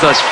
어서 오십시오.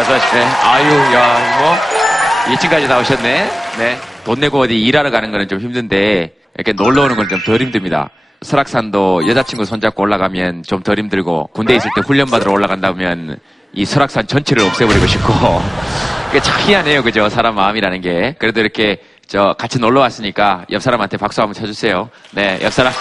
어서 오십시오. 네. 아유, 야, 뭐, 2층까지 나오셨네. 네. 돈 내고 어디 일하러 가는 거는 좀 힘든데, 이렇게 놀러 오는 건 좀 덜 힘듭니다. 설악산도 여자친구 손잡고 올라가면 좀 덜 힘들고, 군대 있을 때 훈련 받으러 올라간다면, 이 설악산 전체를 없애버리고 싶고, 그게 참 희한해요. 그죠? 사람 마음이라는 게. 그래도 이렇게, 저, 같이 놀러 왔으니까, 옆 사람한테 박수 한번 쳐주세요. 네, 옆 사람.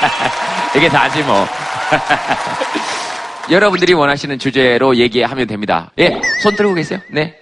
이게 다지 뭐. 여러분들이 원하시는 주제로 얘기하면 됩니다. 예, 손 들고 계세요? 네.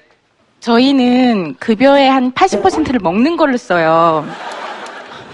저희는 급여의 한 80%를 먹는 걸로 써요.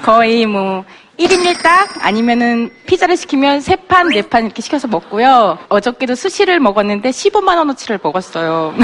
거의 뭐 1인 1닭 아니면은 피자를 시키면 3판, 4판 이렇게 시켜서 먹고요. 어저께도 스시를 먹었는데 15만 원어치를 먹었어요.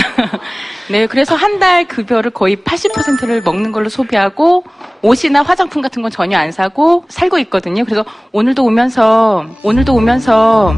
네, 그래서 한 달 급여를 거의 80%를 먹는 걸로 소비하고 옷이나 화장품 같은 건 전혀 안 사고 살고 있거든요. 그래서 오늘도 오면서 오늘도 오면서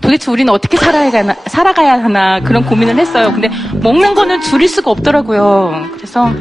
도대체 우리는 어떻게 살아야 하나, 살아가야 하나 그런 고민을 했어요. 근데 먹는 거는 줄일 수가 없더라고요. 그래서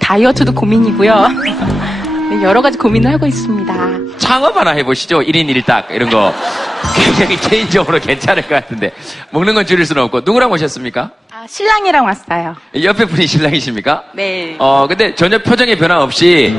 다이어트도 고민이고요. 네, 여러 가지 고민을 하고 있습니다. 창업 하나 해보시죠. 1인 1닭 이런 거. 굉장히 개인적으로 괜찮을 것 같은데. 먹는 건 줄일 수는 없고. 누구랑 오셨습니까? 아, 신랑이랑 왔어요. 옆에 분이 신랑이십니까? 네. 어, 근데 전혀 표정의 변화 없이,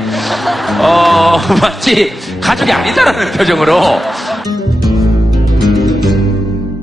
어, 마치 가족이 아니다라는 표정으로.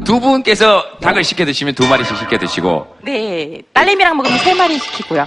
두 분께서 닭을 시켜 드시면 두 마리씩 시켜 드시고, 네. 딸내미랑 먹으면 세 마리 시키고요.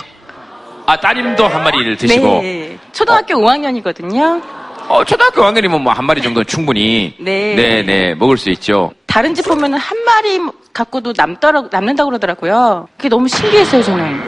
아, 따님도 한 마리를 드시고, 네. 초등학교 5학년이거든요. 어, 초등학교 학년이면 뭐 한 마리 정도는 충분히, 네. 네, 네, 먹을 수 있죠. 다른 집 보면은 한 마리 갖고도 남더라, 남는다고 그러더라고요. 그게 너무 신기했어요, 저는.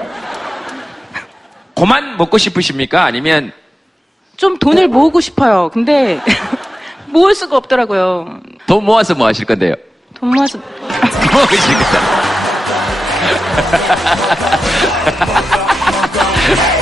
그만 먹고 싶으십니까? 아니면, 좀 돈을 모으고 싶어요. 근데 모을 수가 없더라고요. 돈 모아서 뭐 하실 건데요? 돈 모아서 뭐 하실 거다.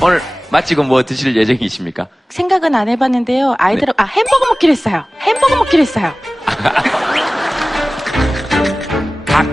오늘 마치고 뭐 드실 예정이십니까? 생각은 안 해봤는데요. 아이들 아 햄버거 먹기로 했어요. 햄버거 먹기로 했어요. 닭,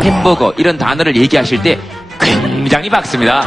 햄버거 이런 단어를 얘기하실 때 굉장히 박습니다.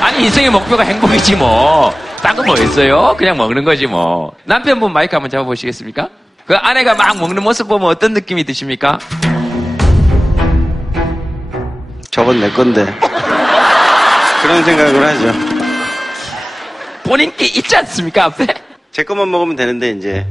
아니 인생의 목표가 행복이지 뭐. 딴 거 뭐 있어요? 그냥 먹는 거지 뭐. 남편분 마이크 한번 잡아보시겠습니까? 그 아내가 막 먹는 모습 보면 어떤 느낌이 드십니까? 저건 내 건데. 그런 생각을 하죠. 본인 게 있지 않습니까 앞에? 제 것만 먹으면 되는데, 이제,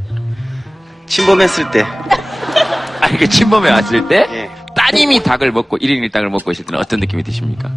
침범했을 때, 아 이게 침범해 왔을 때 예. 따님이 닭을 먹고 1인 1닭을 먹고 있을 때는 어떤 느낌이 드십니까?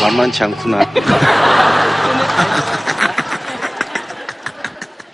만만치 않구나.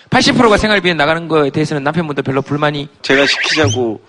80%가 생활비에 나가는 거에 대해서는 남편분도 별로 불만이 제가 시키자고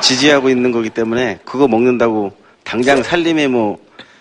지지하고 있는 거기 때문에, 그거 먹는다고 당장 살림에 뭐,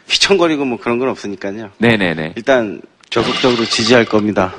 휘청거리고 뭐 그런 건 없으니까요. 네네네. 일단, 적극적으로 지지할 겁니다.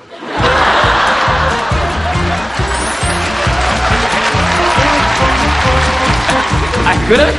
아 그러면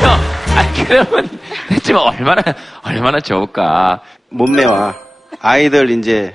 아 그러면 대체 얼마나 얼마나 좋을까? 몸매와 아이들 이제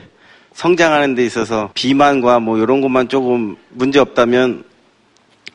성장하는 데 있어서 비만과 뭐 이런 것만 조금 문제 없다면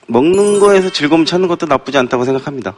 먹는 거에서 즐거움 찾는 것도 나쁘지 않다고 생각합니다.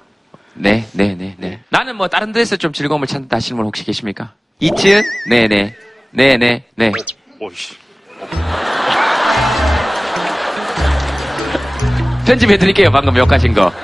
네, 네, 네, 네. 나는 뭐 다른 데서 좀 즐거움을 찾는다 하시는 분 혹시 계십니까? 이치은? 네, 네, 네, 네, 네. 오이씨. 편집해 드릴게요. 방금 욕하신 거.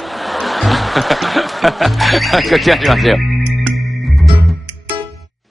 걱정하지 마세요.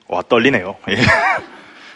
와, 떨리네요. 예.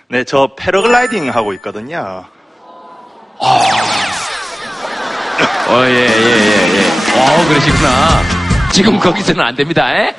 네, 저 패러글라이딩 하고 있거든요. 어, 예, 예, 예, 예. 어, 그러시구나. 지금 거기서는 안 됩니다, 에?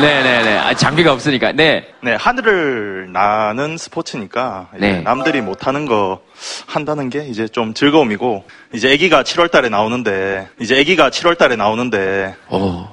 네네네. 아, 장비가 없으니까. 네. 네, 하늘을 나는 스포츠니까 네. 남들이 못하는 거 한다는 게 이제 좀 즐거움이고 이제 아기가 7월 달에 나오는데 이제 아기가 7월 달에 나오는데 오.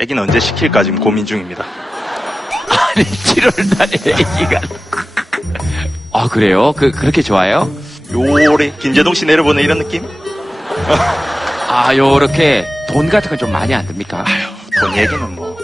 아기는 언제 시킬까 지금 고민 중입니다. 아니, 7월 달에 애기가. 아, 그래요? 그, 그렇게 좋아요? 요래 김재동 씨 내려보는 이런 느낌? 아, 요렇게 돈 같은 건 좀 많이 안 듭니까? 돈 얘기는 뭐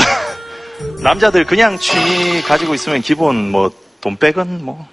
남자들 그냥 취미 가지고 있으면 기본 뭐 돈 백은 뭐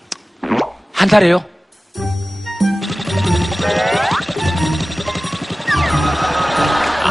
한 달에요?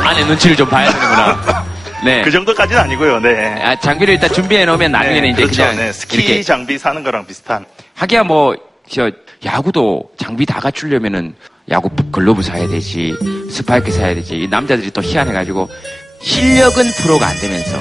안에 눈치를 좀 봐야 되는구나. 네. 그 정도까지는 아니고요. 네. 아, 장비를 일단 준비해 놓으면 나중에는 네, 이제 그렇죠. 그냥 네, 스키 이렇게 장비 사는 거랑 비슷한. 하기야 뭐저 야구도 장비 다 갖추려면은 야구 글러브 사야 되지, 스파이크 사야 되지. 이 남자들이 또 희한해가지고 실력은 프로가 안 되면서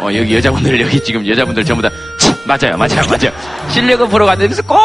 어, 여기 여자분들, 여기 지금 여자분들 전부 다, 치, 맞아요, 맞아요, 맞아요. 실력은 프로가 안 되면서 꼭,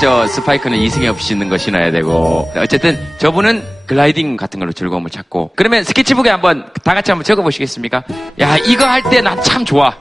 저, 스파이크는 없이 신는 거 신어야 되고. 어쨌든, 저분은 글라이딩 같은 걸로 즐거움을 찾고. 그러면 스케치북에 한번, 다 같이 한번 적어보시겠습니까? 야, 이거 할 때 난 참 좋아.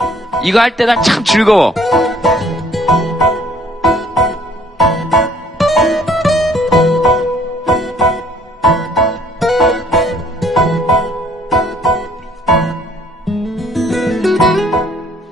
이거 할 때 난 참 즐거워.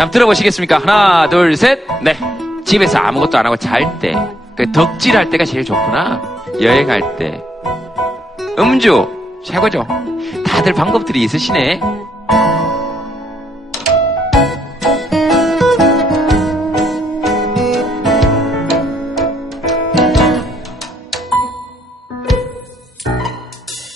한번 들어보시겠습니까? 하나, 둘, 셋, 네. 집에서 아무것도 안 하고 잘 때. 그 덕질할 때가 제일 좋구나. 여행할 때. 음주, 최고죠. 다들 방법들이 있으시네.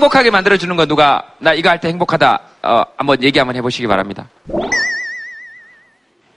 행복하게 만들어주는 거 누가, 나 이거 할 때 행복하다, 어, 한번 얘기 한번 해보시기 바랍니다.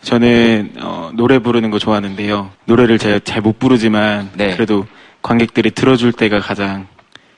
저는 어, 노래 부르는 거 좋아하는데요. 노래를 제가 잘 못 부르지만 네. 그래도 관객들이 들어줄 때가 가장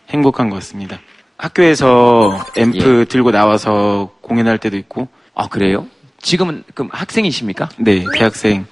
행복한 것 같습니다. 학교에서 앰프 들고 나와서 공연할 때도 있고, 아, 그래요? 지금은, 그럼 학생이십니까? 네 대학생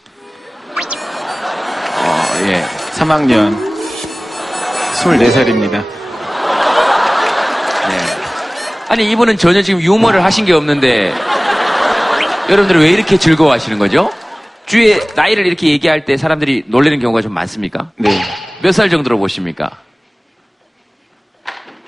어, 예. 3학년 24살입니다. 네. 아니, 이분은 전혀 지금 유머를 하신 게 없는데, 여러분들은 왜 이렇게 즐거워하시는 거죠? 주위에 나이를 이렇게 얘기할 때 사람들이 놀라는 경우가 좀 많습니까? 네 몇 살 정도로 보십니까?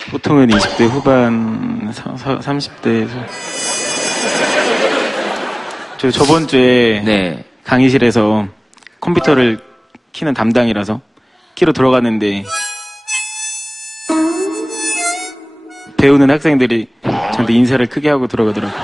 보통은 20대 후반, 30대에서 저 저번 주에 네. 강의실에서 컴퓨터를 키는 담당이라서 키로 들어갔는데 배우는 학생들이 저한테 인사를 크게 하고 들어가더라고요.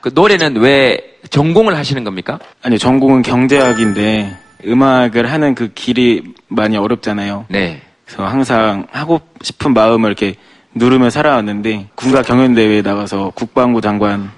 그 노래는 왜 전공을 하시는 겁니까? 아니요, 전공은 경제학인데 음악을 하는 그 길이 많이 어렵잖아요. 네. 그래서 항상 하고 싶은 마음을 이렇게 누르며 살아왔는데 군가 경연대회에 나가서 국방부 장관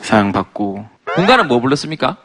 상 받고 공간은 뭐 불렀습니까?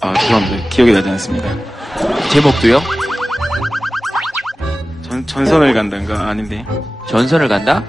아 죄송합니다 기억이 나지 않습니다 제목도요? 전, 전선을 간다인가? 아닌데. 전선을 간다?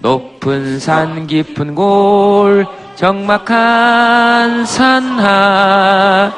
높은 산 깊은 골 적막한 산하.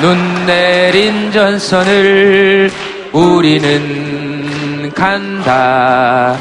눈 내린 전선을 우리는 간다.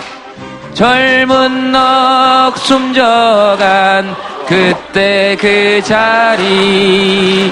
젊은 넋 숨져간 그때 그 자리.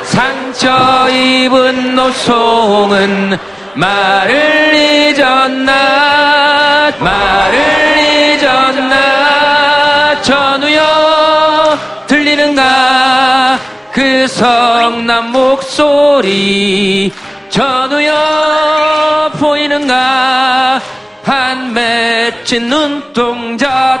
상 처 입은 노송은 말을 잊었나? 말을 잊었나? 전우여 들리는가? 그 성남 목소리 전우여 보이는가? 한 맺힌 눈동자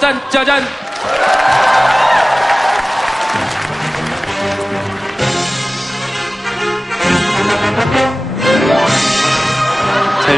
짠짜잔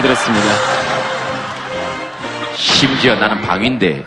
잘 들었습니다 심지어 나는 방위인데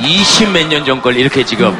20 몇 년 전 걸 이렇게 지금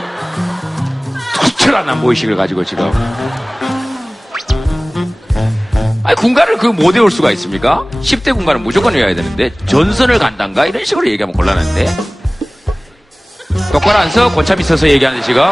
투철한 모의식을 가지고 지금 아니 군가를 그 못 외울 수가 있습니까? 10대 군가는 무조건 외워야 되는데 전선을 간단가 이런 식으로 얘기하면 곤란한데 똑바로 안 서? 고참 있어서 얘기하는 지금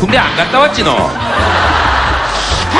군대 안 갔다 왔지 너?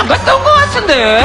안 갔다 온 것 같은데?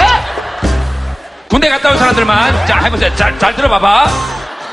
군대 갔다 온 사람들만 자 해보세요. 잘, 잘 들어봐봐.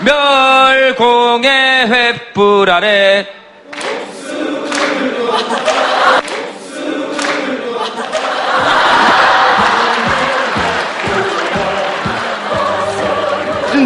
멸공의 횃불 아래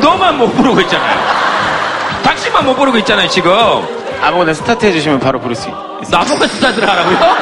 너만 못 부르고 있잖아요. 당신만 못 부르고 있잖아요, 지금. 아무거나 스타트 해주시면 바로 부를 수 있어요 나보고 스타트를 하라고요?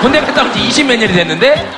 군대 갔다 온 지 20 몇 년이 됐는데?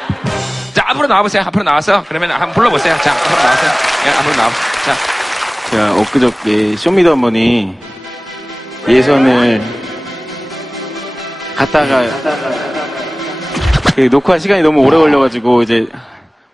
자, 앞으로 나와보세요. 앞으로 나와서. 그러면 한번 불러보세요. 자, 앞으로 나와세요. 예, 앞으로 나와. 자, 제가 엊그저께 쇼미더머니 예선을 갔다가 그 녹화 시간이 너무 오래 걸려가지고 이제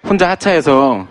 혼자 하차해서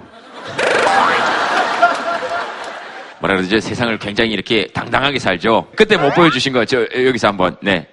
뭐라 그러죠? 세상을 굉장히 이렇게 당당하게 살죠. 그때 못 보여주신 거, 저, 여기서 한번, 네.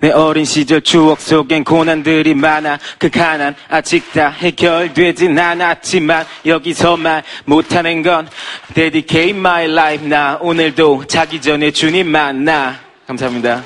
내 어린 시절 추억 속엔 고난들이 많아. 그 가난 아직 다 해결되진 않았지만 여기서만 못하는 건 Dedicate my life 나 오늘도 자기 전에 주님 만나. 감사합니다.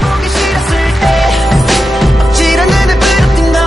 보기 싫었을 때 억지로 눈을 부릅뜬 널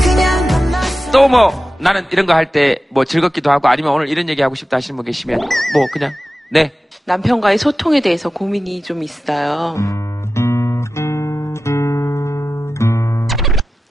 그냥 건넜어 또 뭐, 나는 이런 거 할 때 뭐 즐겁기도 하고 아니면 오늘 이런 얘기 하고 싶다 하시는 분 계시면 뭐 그냥, 네. 남편과의 소통에 대해서 고민이 좀 있어요.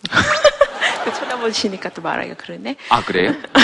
쳐다보시니까 또 말하기가 그러네. 아, 그래요?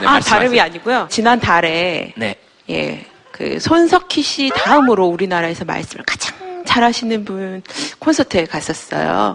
네, 아, 말씀하세요. 다름이 아니고요. 지난 달에 네. 예, 그 손석희 씨 다음으로 우리나라에서 말씀을 가장 잘하시는 분 콘서트에 갔었어요.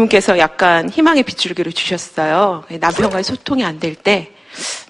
그분께서 약간 희망의 빗줄기를 주셨어요. 남편과의 소통이 안 될 때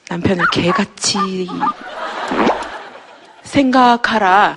남편을 개같이 생각하라.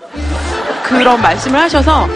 그런 말씀을 하셔서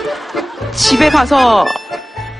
집에 가서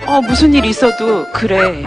어, 무슨 일 있어도 그래.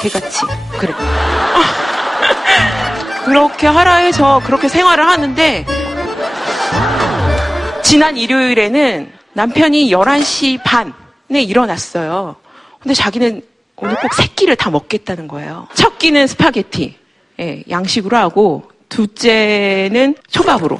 개같이. 그래. 그렇게 하라 해서 그렇게 생활을 하는데 지난 일요일에는 남편이 11시 반에 일어났어요. 근데 자기는 오늘 꼭 세 끼를 다 먹겠다는 거예요. 첫 끼는 스파게티, 예, 양식으로 하고, 둘째는 초밥으로,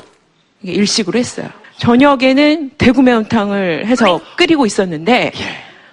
일식으로 했어요. 저녁에는 대구 매운탕을 해서 끓이고 있었는데,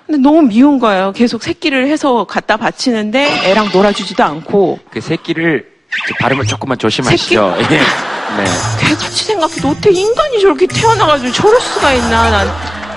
근데 너무 미운 거예요. 계속 새끼를 해서 갖다 바치는데 애랑 놀아주지도 않고, 그 새끼를 저 발음을 조금만 조심하시죠. 예. 네. 개같이 생각해도 어떻게 인간이 저렇게 태어나가지고 저럴 수가 있나, 난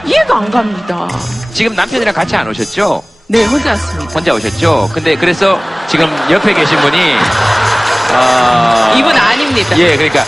이해가 안 갑니다. 지금 남편이랑 같이 안 오셨죠? 네, 혼자 왔습니다. 혼자 오셨죠? 근데 그래서 지금 옆에 계신 분이 아 이분 아닙니다. 예, 그러니까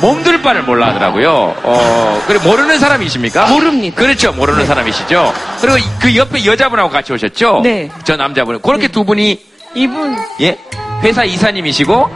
몸둘 바를 몰라 하더라고요. 어, 그래 모르는 사람이십니까? 모릅니다. 그렇죠, 모르는 사람이시죠. 그리고 그 옆에 여자분하고 같이 오셨죠? 네. 저 남자분. 그렇게 두 분이 이분 예 회사 이사님이시고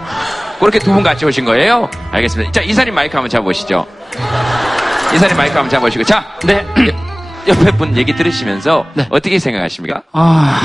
그렇게 두 분 같이 오신 거예요? 알겠습니다. 자 이사님 마이크 한번 잡아보시죠. 이사님 마이크 한번 잡아보시고 자, 네. 옆에 분 얘기 들으시면서 네. 어떻게 생각하십니까? 아,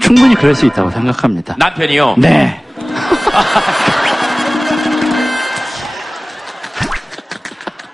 충분히 그럴 수 있다고 생각합니다. 남편이요. 네.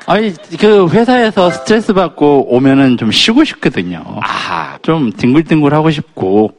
아니, 그 회사에서 스트레스 받고 오면은 좀 쉬고 싶거든요. 아하. 좀 뒹굴뒹굴 하고 싶고.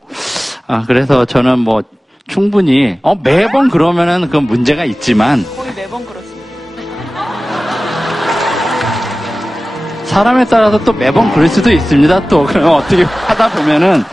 아, 그래서 저는 뭐 충분히, 어, 매번 그러면은 그 문제가 있지만 거의 매번 그렇습 사람에 따라서 또 매번 그럴 수도 있습니다. 또 그럼 어떻게 하다 보면은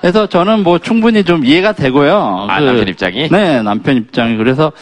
그래서 저는 뭐 충분히 좀 이해가 되고요. 아, 남편 입장이? 네, 남편 입장이 그래서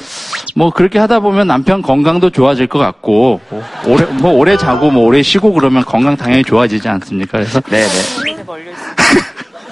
뭐 그렇게 하다 보면 남편 건강도 좋아질 것 같고 뭐 오래 뭐 오래 자고 뭐 오래 쉬고 그러면 건강 당연히 좋아지지 않습니까? 그래서 네네.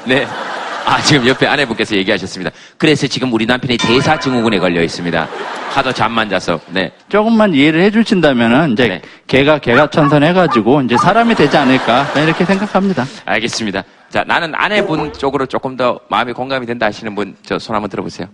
네. 아, 지금 옆에 아내분께서 얘기하셨습니다. 그래서 지금 우리 남편이 대사증후군에 걸려 있습니다. 하도 잠만 자서. 네. 조금만 이해를 해주신다면은 이제 네. 개가 개가 천선해가지고 이제 사람이 되지 않을까 이렇게 생각합니다. 알겠습니다. 자, 나는 아내분 쪽으로 조금 더 마음이 공감이 된다 하시는 분, 저 손 한번 들어보세요.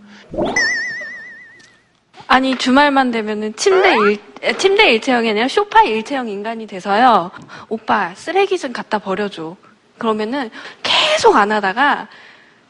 아니 주말만 되면은 침대 일 에, 침대 일체형이 아니라 소파 일체형 인간이 돼서요. 오빠 쓰레기 좀 갖다 버려줘. 그러면은 계속 안 하다가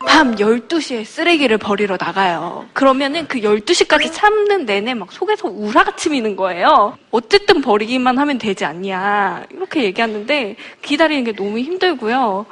밤 12시에 쓰레기를 버리러 나가요. 그러면은 그 12시까지 참는 내내 막 속에서 우라가 치미는 거예요. 어쨌든 버리기만 하면 되지 않냐. 이렇게 얘기하는데 기다리는 게 너무 힘들고요.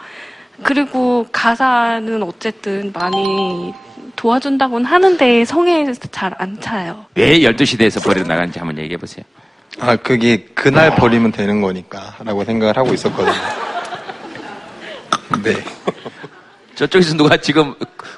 그리고 가사는 어쨌든 많이 도와준다고는 하는데 성에 잘 안 차요. 왜 12시 돼서 버리러 나가는지 한번 얘기해 보세요. 아, 그게 그날 버리면 되는 거니까, 라고 생각을 하고 있었거든요. 네. 저쪽에서 누가 지금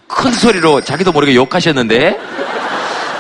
큰 소리로 자기도 모르게 욕하셨는데,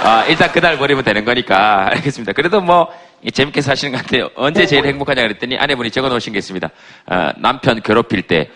아, 일단 그날 버리면 되는 거니까. 알겠습니다. 그래도 뭐, 재밌게 사시는 것 같아요. 언제 제일 행복하냐 그랬더니 아내분이 적어 놓으신 게 있습니다. 아, 남편 괴롭힐 때.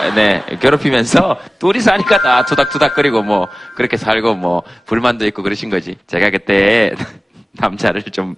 아, 네, 괴롭히면서 둘이서 하니까 다 투닥투닥거리고 뭐, 그렇게 살고 뭐, 불만도 있고 그러신 거지. 제가 그때 남자를 좀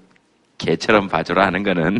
개처럼 봐주라 하는 거는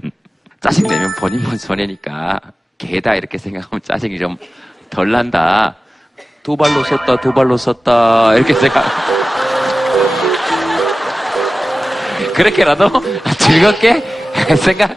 짜증내면 본인만 손해니까 개다 이렇게 생각하면 짜증이 좀 덜 난다. 두 발로 섰다, 두 발로 섰다, 이렇게 생각. 그렇게라도 즐겁게 생각,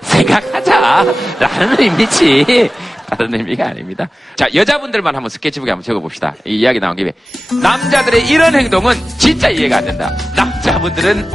생각하자. 라는 의미지. 다른 의미가 아닙니다. 자, 여자분들만 한번 스케치북에 한번 적어봅시다. 이 이야기 나온 김에. 남자들의 이런 행동은 진짜 이해가 안 된다. 남자분들은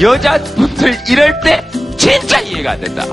여자분들 이럴 때 진짜 이해가 안 된다.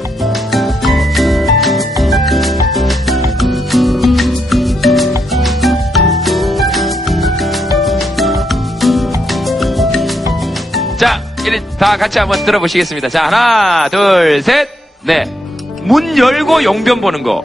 자, 이리 다 같이 한번 들어보시겠습니다. 자, 하나, 둘, 셋, 네. 문 열고 용변 보는 거.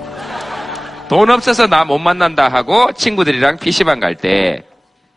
돈 없어서 나 못 만난다 하고 친구들이랑 PC방 갈 때,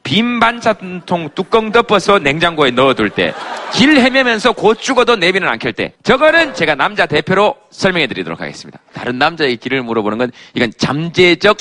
빈 반찬통 뚜껑 덮어서 냉장고에 넣어둘 때, 길 헤매면서 곧 죽어도 내비는 안 켤 때, 저거는 제가 남자 대표로 설명해 드리도록 하겠습니다. 다른 남자의 길을 물어보는 건 이건 잠재적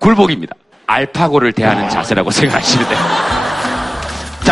굴복입니다. 알파고를 대하는 자세라고 생각하시면 돼요.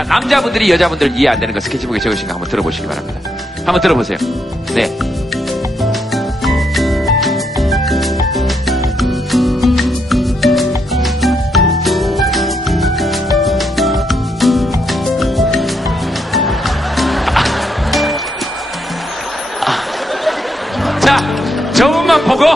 자, 남자분들이 여자분들 이해 안 되는 거 스케치북에 적으신 거 한번 들어보시기 바랍니다. 한번 들어보세요. 네. 자, 저분만 보고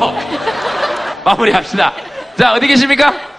마무리합시다. 자, 어디 계십니까?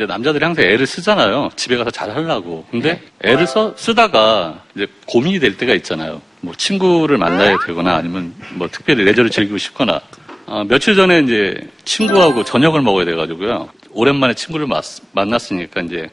이제 남자들이 항상 애를 쓰잖아요. 집에 가서 잘 하려고. 근데 애를 써, 쓰다가 이제 고민이 될 때가 있잖아요. 뭐 친구를 만나야 되거나 아니면 뭐 특별히 레저를 즐기고 싶거나. 아, 며칠 전에 이제 친구하고 저녁을 먹어야 돼가지고요. 오랜만에 친구를 맞- 만났으니까 이제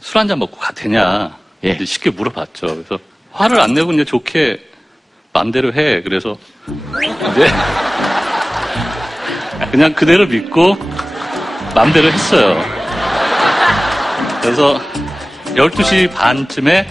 술 한잔 먹고 가 되냐. 이제 쉽게 물어봤죠. 그래서 화를 안 내고 이제 좋게 맘대로 해. 그래서 이제 그냥 그대로 믿고 맘대로 했어요. 그래서 12시 반쯤에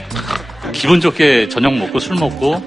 기분 좋게 저녁 먹고 술 먹고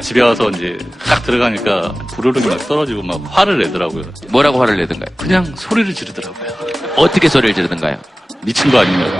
집에 와서 이제 딱 들어가니까 부르륵이 막 떨어지고 막 화를 내더라고요. 뭐라고 화를 내던가요? 그냥 소리를 지르더라고요. 어떻게 소리를 지르던가요? 미친 거 아니냐고.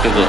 그래서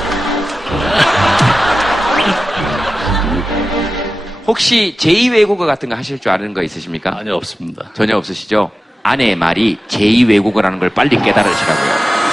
혹시 제2외국어 같은 거 하실 줄 아는 거 있으십니까? 아니요, 없습니다. 전혀 없으시죠? 아내의 말이 제2외국어라는 걸 빨리 깨달으시라고요.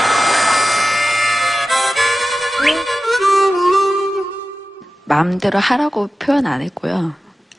마음대로 하라고 표현 안 했고요.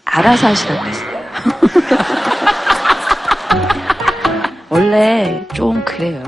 알아서 하시라고 했어요. 원래 좀 그래요.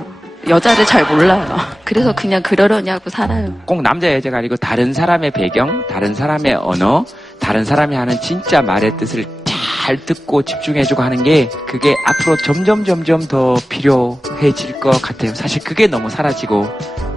여자를 잘 몰라요. 그래서 그냥 그러려냐고 살아요. 꼭 남자 여자가 아니고 다른 사람의 배경, 다른 사람의 언어, 다른 사람이 하는 진짜 말의 뜻을 잘 듣고 집중해주고 하는 게 그게 앞으로 점점 점점 더 필요해질 것 같아요. 사실 그게 너무 사라지고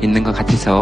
있는 것 같아서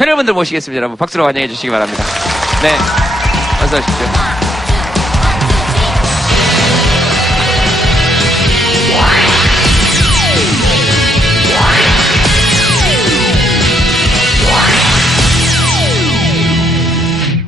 패널분들 모시겠습니다. 여러분 박수로 환영해 주시기 바랍니다. 네, 어서 오십시오.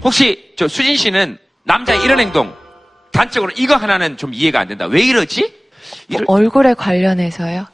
혹시 저 수진 씨는 남자 의 이런 행동 단적으로 이거 하나는 좀 이해가 안 된다. 왜 이러지? 이럴- 얼굴에 관련해서요?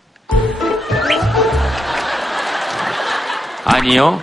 아니요.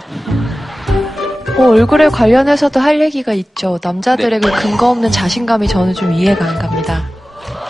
어, 얼굴에 관련해서도 할 얘기가 있죠. 남자들의 그 근거 없는 자신감이 저는 좀 이해가 안 갑니다.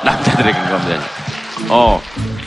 남자들의 근거입니다. 어,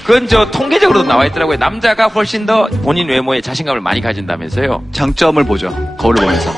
그건 저 통계적으로도 나와 있더라고요. 남자가 훨씬 더 본인 외모에 자신감을 많이 가진다면서요. 장점을 보죠. 거울을 보면서.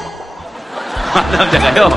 남자가요?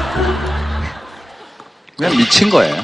그냥 미친 거예요.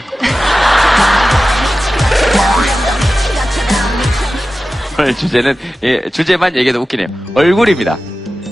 오늘 주제는, 예, 주제만 얘기해도 웃기네요. 얼굴입니다.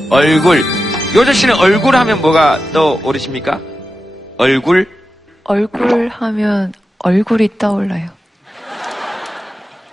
얼굴. 요조 씨는 얼굴 하면 뭐가 떠오르십니까? 얼굴? 얼굴 하면 얼굴이 떠올라요.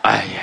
아, 예.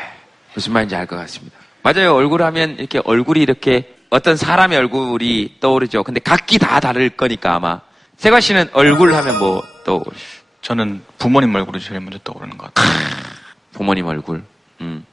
무슨 말인지 알 것 같습니다. 맞아요. 얼굴 하면 이렇게 얼굴이 이렇게 어떤 사람의 얼굴이 떠오르죠. 근데 각기 다 다를 거니까 아마. 세과 씨는 얼굴 하면 뭐 떠오르 저는 부모님 얼굴이 제일 먼저 떠오르는 것 같아요. 부모님 얼굴. 음.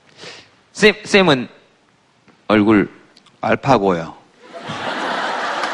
쌤, 쌤은 얼굴. 알파고요.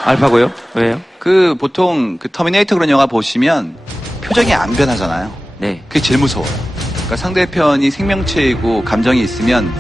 알파고요? 왜요? 그 보통 그 터미네이터 그런 영화 보시면 표정이 안 변하잖아요. 네. 그게 제일 무서워요. 그러니까 상대편이 생명체이고 감정이 있으면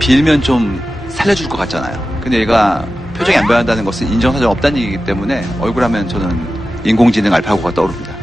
빌면 좀 살려줄 것 같잖아요. 근데 얘가 표정이 안 변한다는 것은 인정사정 없다는 얘기이기 때문에 얼굴 하면 저는 인공지능 알파고가 떠오릅니다.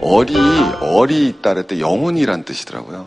얼이 얼이 있다 때 영혼이란 뜻이더라고요.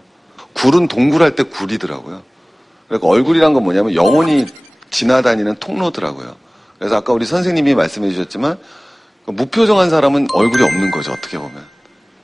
굴은 동굴할 때 굴이더라고요. 그러니까 얼굴이란 건 뭐냐면 영혼이 지나다니는 통로더라고요. 그래서 아까 우리 선생님이 말씀해 주셨지만 그 무표정한 사람은 얼굴이 없는 거죠. 어떻게 보면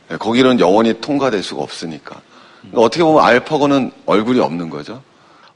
네, 거기는 영혼이 통과될 수가 없으니까. 그러니까 어떻게 보면 알파고는 얼굴이 없는 거죠.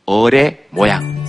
얼의 모양.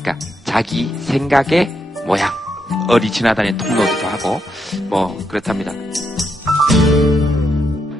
그러니까 자기 생각의 모양. 얼이 지나다니는 통로기도 하고 뭐 그렇답니다.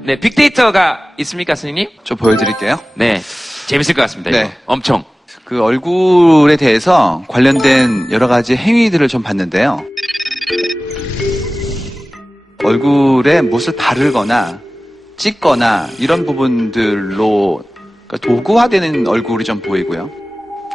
네, 빅데이터가 있습니까, 선생님? 좀 보여드릴게요. 네, 재밌을 것 같습니다. 이거. 네. 엄청. 그 얼굴에 대해서 관련된 여러 가지 행위들을 좀 봤는데요. 얼굴에 무엇을 바르거나 찍거나 이런 부분들로 그러니까 도구화되는 얼굴이 좀 보이고요.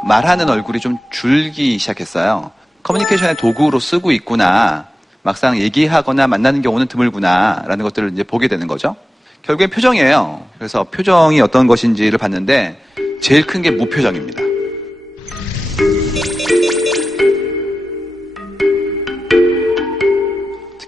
말하는 얼굴이 좀 줄기 시작했어요. 커뮤니케이션의 도구로 쓰고 있구나. 막상 얘기하거나 만나는 경우는 드물구나. 라는 것들을 이제 보게 되는 거죠. 결국엔 표정이에요. 그래서 표정이 어떤 것인지를 봤는데 제일 큰 게 무표정입니다.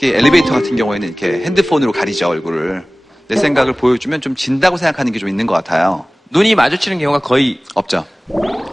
특히 엘리베이터 같은 경우에는 이렇게 핸드폰으로 가리죠, 얼굴을. 내 생각을 보여주면 좀 진다고 생각하는 게 좀 있는 것 같아요. 눈이 마주치는 경우가 거의 없죠.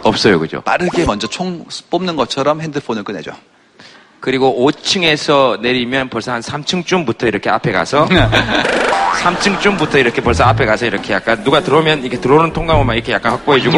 없어요, 그죠? 빠르게 먼저 총 뽑는 것처럼 핸드폰을 꺼내죠. 그리고 5층에서 내리면 벌써 한 3층쯤부터 이렇게 앞에 가서 3층쯤부터 이렇게 벌써 앞에 가서 이렇게 약간 누가 들어오면 이렇게 들어오는 통과만 이렇게 약간 확보해주고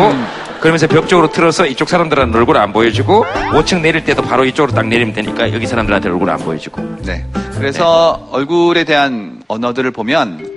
그러면서 벽 쪽으로 틀어서 이쪽 사람들한테 얼굴 안 보여주고 5층 내릴 때도 바로 이쪽으로 딱 내리면 되니까 여기 사람들한테 얼굴 안 보여주고 네. 그래서 얼굴에 대한 언어들을 보면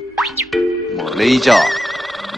뭐 레이저,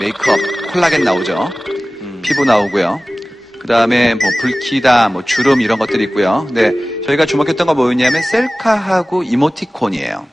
메이크업, 콜라겐 나오죠. 피부 나오고요. 그 다음에 뭐 붉히다, 뭐 주름 이런 것들이 있고요. 근데 저희가 주목했던 건 뭐였냐면 셀카하고 이모티콘이에요.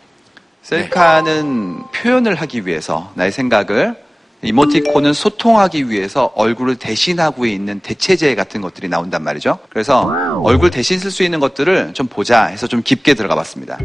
셀카는 표현을 하기 위해서 나의 생각을 이모티콘은 소통하기 위해서 얼굴을 대신하고 있는 대체제 같은 것들이 나온단 말이죠. 그래서 얼굴 대신 쓸 수 있는 것들을 좀 보자 해서 좀 깊게 들어가 봤습니다.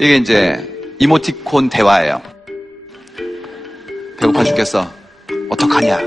이게 이제 이모티콘 대화예요. 배고파 죽겠어. 어떡하냐?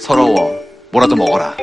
서러워. 뭐라도 먹어라.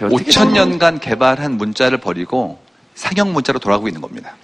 5천 년간 개발한 문자를 버리고 상형 문자로 돌아가고 있는 겁니다.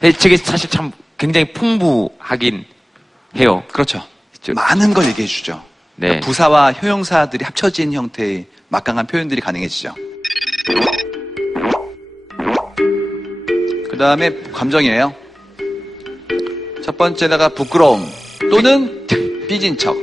네, 저게 사실 참 굉장히 풍부하긴 해요. 그렇죠. 많은 걸 얘기해 주죠. 네. 그러니까 부사와 효용사들이 합쳐진 형태의 막강한 표현들이 가능해지죠. 그 다음에 감정이에요. 첫 번째가 부끄러움 또는 삐진 척.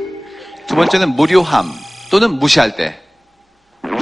두 번째는 무료함 또는 무시할 때.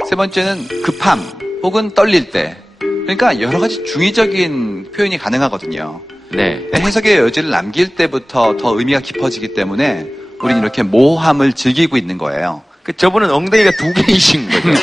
세 번째는 급함 혹은 떨릴 때. 그러니까 여러 가지 중의적인 표현이 가능하거든요. 네. 해석의 여지를 남길 때부터 더 의미가 깊어지기 때문에 우리는 이렇게 모호함을 즐기고 있는 거예요. 그 저분은 엉덩이가 두 개이신 거죠.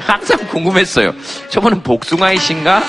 항상 궁금했어요. 저분은 복숭아이신가?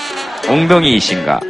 엉덩이이신가?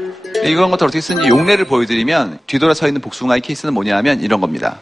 이런 것들 어떻게 쓰는지 용례를 보여드리면 뒤돌아 서 있는 복숭아의 케이스는 뭐냐 하면 이런 겁니다.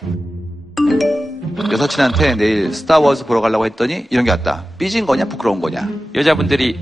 여사친한테 내일 스타워즈 보러 가려고 했더니 이런 게 왔다. 삐진 거냐 부끄러운 거냐. 여자분들이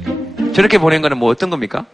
저렇게 보낸 거는 뭐 어떤 겁니까?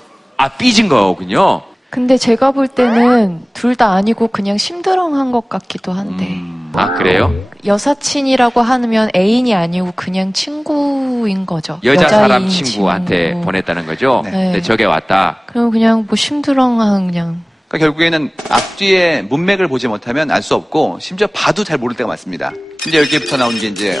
아, 삐진 거군요. 근데 제가 볼 때는 둘 다 아니고 그냥 심드렁한 것 같기도 한데. 아, 그래요? 여사친이라고 하면 애인이 아니고 그냥 친구인 거죠. 여자 사람 친구한테 친구. 보냈다는 거죠? 네. 근데 저게 왔다. 그럼 그냥 뭐 심드렁한 그냥. 그러니까 결국에는 앞뒤의 문맥을 보지 못하면 알 수 없고 심지어 봐도 잘 모를 때가 많습니다. 이제 여기부터 나오는 게 이제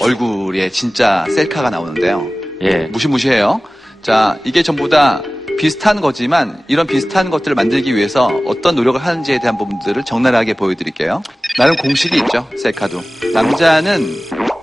얼굴에 진짜 셀카가 나오는데요. 예. 무시무시해요. 자, 이게 전부 다 비슷한 거지만 이런 비슷한 것들을 만들기 위해서 어떤 노력을 하는지에 대한 부분들을 적나라하게 보여드릴게요. 나름 공식이 있죠. 셀카도. 남자는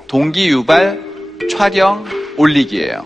동기 유발, 촬영, 올리기예요.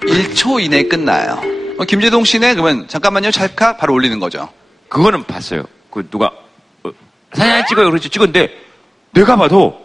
1초 이내에 끝나요. 어, 김재동 씨네 그러면 잠깐만요 찰칵 바로 올리는 거죠. 그거는 봤어요. 그 누가 어, 사진 하나 찍어요. 그렇지 찍었는데 내가 봐도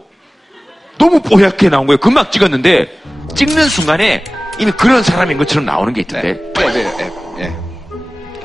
너무 뽀얗게 나온 거예요. 금방 찍었는데 찍는 순간에 이미 그런 사람인 것처럼 나오는 게 있던데. 앱이에요, 앱. 예.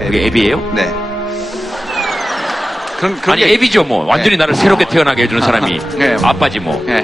그게 앱이에요? 네. 그럼, 그런 아니 게- 앱이죠 뭐. 완전히 네. 나를 새롭게 태어나게 해주는 사람이 네. 아빠지 뭐. 네.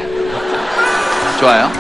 좋아요.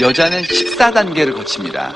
여자는 14단계를 거칩니다.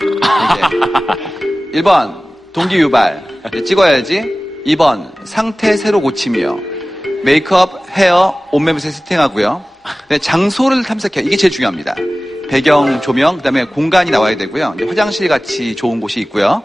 이제 1번, 동기 유발. 이제 찍어야지. 2번, 상태 새로 고치며. 메이크업, 헤어, 옷매무새 세팅하고요. 네, 장소를 탐색해요. 이게 제일 중요합니다. 배경 조명, 그 다음에 공간이 나와야 되고요. 화장실 같이 좋은 곳이 있고요.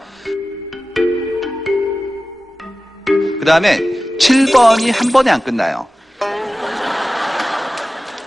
그 다음에 7번이 한 번에 안 끝나요.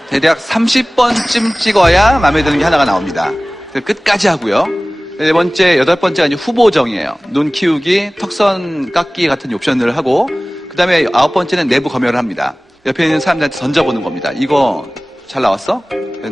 대략 30번쯤 찍어야 마음에 드는 게 하나가 나옵니다. 끝까지 하고요. 네 번째, 여덟 번째가 이제 후보정이에요. 눈 키우기, 턱선 깎기 같은 옵션을 하고, 그 다음에 아홉 번째는 내부 검열을 합니다. 옆에 있는 사람들한테 던져보는 겁니다. 이거 잘 나왔어?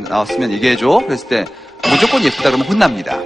나왔으면 얘기해줘. 그랬을 때 무조건 예쁘다 그러면 혼납니다.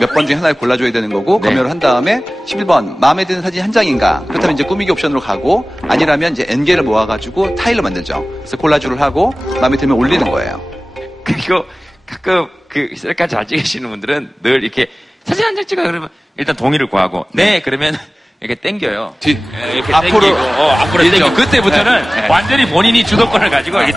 몇 번 중에 하나를 골라줘야 되는 거고, 네. 검열을 한 다음에 11번, 마음에 드는 사진 한 장인가? 그렇다면 이제 꾸미기 옵션으로 가고, 아니라면 이제 N개를 모아가지고 타일로 만들죠. 그래서 콜라주를 하고, 마음에 들면 올리는 거예요. 그리고 가끔 그 셀카 잘 찍으시는 분들은 늘 이렇게 사진 한 장 찍어 그러면 일단 동의를 구하고 네, 그러면 이렇게 땡겨요. 뒤 예, 이렇게 앞으로 땡기고, 어, 앞으로. 땡기고 그때부터는 네, 네. 완전히 본인이 주도권을 가지고 이렇게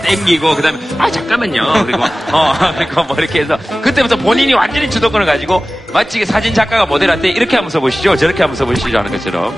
땡기고 그다음에 아 잠깐만요 그리고 어 그리고 뭐 이렇게 해서 그때부터 본인이 완전히 주도권을 가지고 마치 사진 작가가 모델한테 이렇게 하면서 보시죠 저렇게 하면서 보시죠 하는 것처럼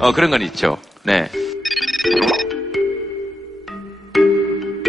어 그런 건 있죠. 네.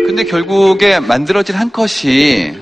근데 결국에 만들어진 한 컷이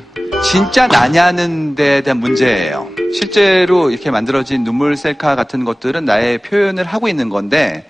진짜 나냐는 데에 대한 문제예요. 실제로 이렇게 만들어진 눈물 셀카 같은 것들은 나의 표현을 하고 있는 건데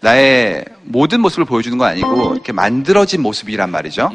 나의 모든 모습을 보여주는 건 아니고 이렇게 만들어진 모습이란 말이죠.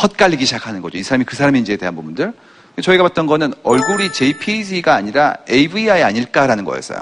헛갈리기 시작하는 거죠. 이 사람이 그 사람인지에 대한 부분들. 저희가 봤던 거는 얼굴이 JPG가 아니라 AVI 아닐까라는 거였어요.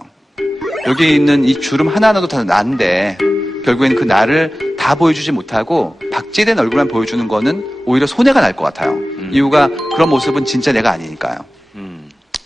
여기 있는 이 주름 하나하나도 다 난데 결국에는 그 나를 다 보여주지 못하고 박제된 얼굴만 보여주는 거는 오히려 손해가 날 것 같아요. 이유가 그런 모습은 진짜 내가 아니니까요.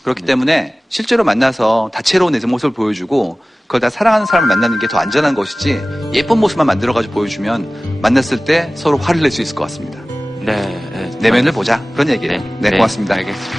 그렇기 때문에 실제로 만나서 다채로운 내 모습을 보여주고 그걸 다 사랑하는 사람을 만나는 게 더 안전한 것이지 예쁜 모습만 만들어가지고 보여주면 만났을 때 서로 화를 낼 수 있을 것 같습니다. 네. 내면을 보자 그런 얘기예요. 네, 네, 고맙습니다. 알겠습니다.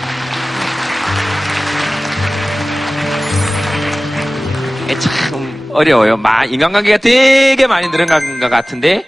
이게 참 어려워요. 마- 인간관계가 되게 많이 늘어난 것 같은데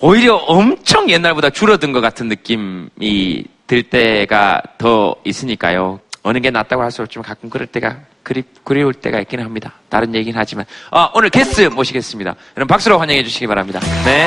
오히려 엄청 옛날보다 줄어든 것 같은 느낌이 들 때가 더 있으니까요. 어느 게 낫다고 할 수 없지만 가끔 그럴 때가 그리, 그리울 때가 있긴 합니다. 다른 얘기는 하지만 아, 오늘 게스트 모시겠습니다. 여러분 박수로 환영해 주시기 바랍니다. 네.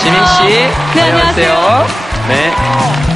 지민 씨. 네, 안녕하세요. 네.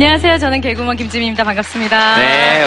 안녕하세요. 저는 개구먼 김지민입니다. 반갑습니다. 네,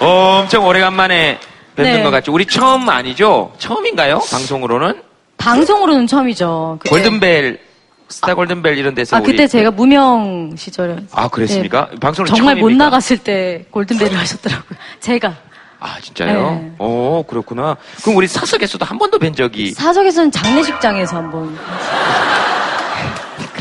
오. 엄청 오래간만에 뵙는 네. 것 같죠. 우리 처음 아니죠? 처음인가요? 방송으로는? 방송으로는 처음이죠. 그때- 골든벨, 스타 골든벨 이런 데서. 아, 그때 제가 무명 시절에. 아, 그랬습니까? 네. 방송을 정말 못 처음입니까? 나갔을 때 골든벨을 하셨더라고요. 제가. 아, 진짜요? 네. 오, 그렇구나. 그럼 우리 사석에서도 한 번도 뵌 적이. 사석에서는 장례식장에서 한 번.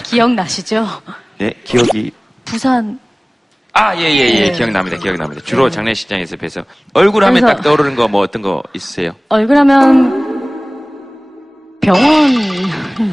기억나시죠? 네, 기억이. 부산. 아, 예, 예, 예. 네. 기억납니다. 기억납니다. 주로 장례식장에서 뵈서. 얼굴 하면 딱 떠오르는 거 뭐 어떤 거 있으세요? 얼굴 하면 병원. 네.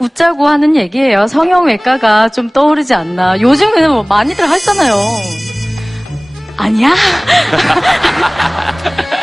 웃자고 하는 얘기예요. 성형외과가 좀 떠오르지 않나. 요즘에는 뭐 많이들 하잖아요. 아니야?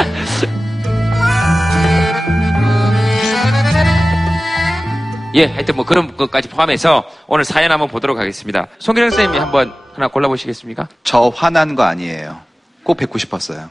예, 하여튼 뭐 그런 것까지 포함해서 오늘 사연 한번 보도록 하겠습니다. 송기령 선생님이 한번 하나 골라보시겠습니까? 저 화난 거 아니에요. 꼭 뵙고 싶었어요.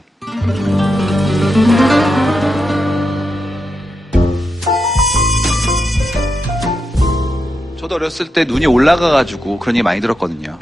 저도 어렸을 때 눈이 올라가가지고 그런 얘기 많이 들었거든요.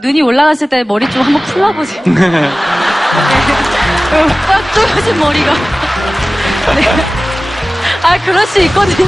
눈이 올라갔을 때 머리 좀 한번 풀어보세요. 꽉 조여진 머리가. 네. 아, 그럴 수 있거든요.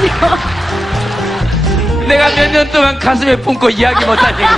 내가 몇 년 동안 가슴에 품고 이야기 못한 얘기.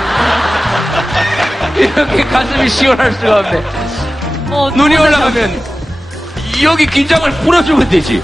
이렇게 가슴이 시원할 수가 없네. 어, 눈이 올라가면 여기 긴장을 풀어주면 되지.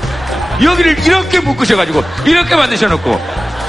여기를 이렇게 묶으셔가지고 이렇게 만드셔놓고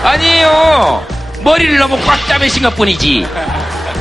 아니에요. 머리를 너무 꽉 짜매신 것 뿐이지.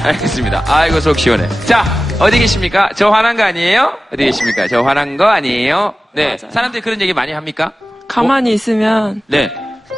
알겠습니다. 아이고 속 시원해. 자 어디 계십니까? 저 화난 거 아니에요? 어디 계십니까? 저 화난 거 아니에요? 네. 사람들이 그런 얘기 많이 합니까? 가만히 있으면 네.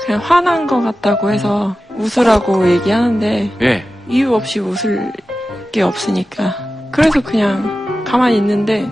그냥 화난 것 같다고 해서 웃으라고 얘기하는데 예. 이유 없이 웃을 게 없으니까 그래서 그냥 가만히 있는데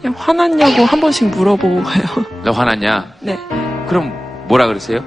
그냥 화났냐고 한 번씩 물어보고 가요. 너 화났냐? 네, 그럼 뭐라 그러세요?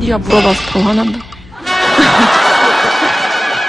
네가 물어봐서 더 화난다.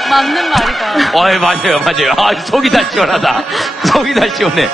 맞는 말이다. 어, 예, 맞아요, 맞아요. 아, 속이 다 시원하다. 속이 다 시원해.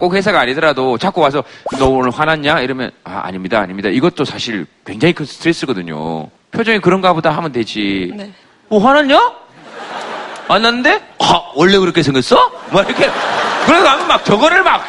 꼭 회사가 아니더라도 자꾸 와서 너 오늘 화났냐? 이러면 아, 아닙니다, 아닙니다. 이것도 사실 굉장히 큰 스트레스거든요. 표정이 그런가 보다 하면 되지. 네. 뭐 화났냐? 안 났는데? 아, 원래 그렇게 생겼어? 막 이렇게. 그래서 하면 막 저거를 막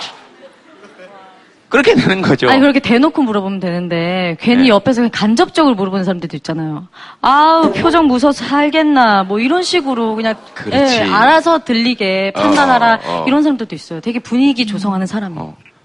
그렇게 되는 거죠. 아니 그렇게 대놓고 물어보면 되는데 괜히 네. 옆에서 그냥 간접적으로 물어보는 사람들도 있잖아요. 아우 표정 무서워서 살겠나 뭐 이런 식으로 그냥 그렇지. 예, 알아서 들리게 판단하라 어, 어. 이런 사람들도 있어요. 되게 분위기 조성하는 사람이.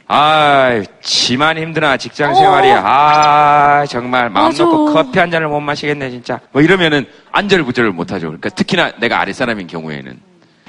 아, 지만 힘드나 직장 생활이 아 정말 마음 맞아. 놓고 커피 한 잔을 못 마시겠네 진짜. 뭐 이러면은 안절부절을 못 하죠. 그러니까 특히나 내가 아랫 사람인 경우에는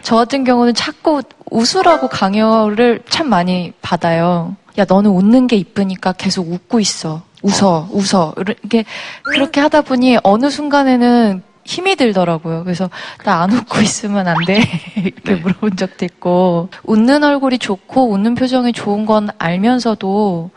저 같은 경우는 자꾸 웃으라고 강요를 참 많이 받아요. 야, 너는 웃는 게 이쁘니까 계속 웃고 있어. 웃어, 웃어. 이렇게, 그렇게 하다 보니 어느 순간에는 힘이 들더라고요. 그래서 나 안 웃고 있으면 안 돼. 이렇게 물어본 적도 있고. 웃는 얼굴이 좋고 웃는 표정이 좋은 건 알면서도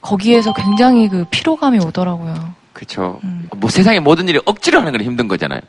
거기에서 굉장히 그 피로감이 오더라고요. 그렇죠. 뭐 세상의 모든 일이 억지로 하는 건 힘든 거잖아요.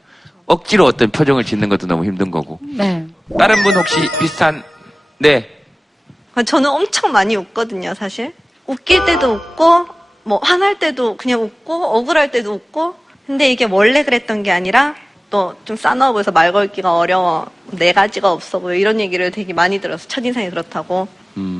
억지로 어떤 표정을 짓는 것도 너무 힘든 거고. 네. 다른 분 혹시 비슷한 네 아, 저는 엄청 많이 웃거든요, 사실. 웃길 때도 웃고, 뭐, 화날 때도 그냥 웃고, 억울할 때도 웃고. 근데 이게 원래 그랬던 게 아니라, 또 좀 싸나워 보여서 말 걸기가 어려워. 네 가지가 없어 보여. 이런 얘기를 되게 많이 들어서 첫인상이 그렇다고.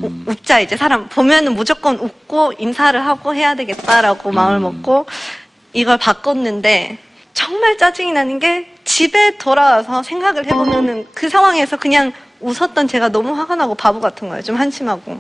우- 웃자, 이제 사람 보면은 무조건 웃고 인사를 하고 해야 되겠다라고 마음을 먹고, 이걸 바꿨는데, 정말 짜증이 나는 게 집에 돌아와서 생각을 해보면은 그 상황에서 그냥 웃었던 제가 너무 화가 나고 바보 같은 거예요. 좀 한심하고.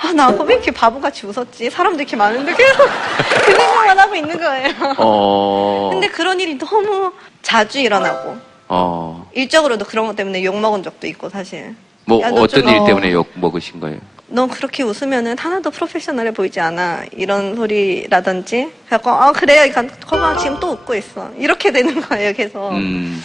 아, 나왜 이렇게 바보같이 웃었지? 사람도 이렇게 많은데 계속 그 생각만 하고 있는 거예요. 어. 근데 그런 일이 너무 자주 일어나고, 어. 일적으로도 그런 것 때문에 욕 먹은 적도 있고, 사실. 뭐 야, 너 어떤 좀- 일 어. 때문에 욕 먹으신 거예요? 너 그렇게 웃으면은 하나도 프로페셔널해 보이지 않아. 이런 소리라든지. 그래갖고, 아, 그래. 그러니까, 거봐, 지금 또 웃고 있어. 이렇게 되는 거예요, 계속. 음.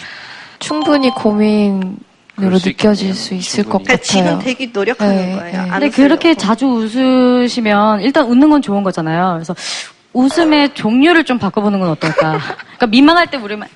충분히 고민 으로 느껴질 수 있을 것 그러니까 같아요. 지금 되게 노력하는 네, 거예요. 안 근데. 그렇게 자주 웃으시면 일단 웃는 건 좋은 거잖아요. 그래서 웃음의 종류를 좀 바꿔보는 건 어떨까? 그러니까 민망할 때 우리만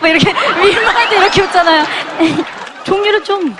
뭐 이렇게 민망할 때 이렇게 웃잖아요. 종류를 좀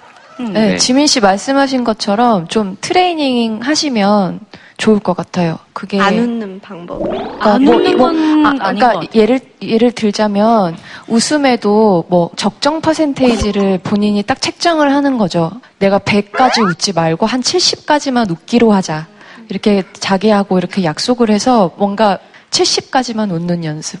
음. 네, 지민 씨 말씀하신 것처럼 좀 트레이닝 하시면 좋을 것 같아요. 그게 안 웃는 방법. 그러니까 안 뭐 웃는 이거- 건 아, 아닌 그러니까 것 같아요. 예를 예를 들자면 웃음에도 뭐 적정 퍼센테이지를 본인이 딱 책정을 하는 거죠. 내가 100까지 웃지 말고 한 70까지만 웃기로 하자. 이렇게 자기하고 이렇게 약속을 해서 뭔가 70까지만 웃는 연습.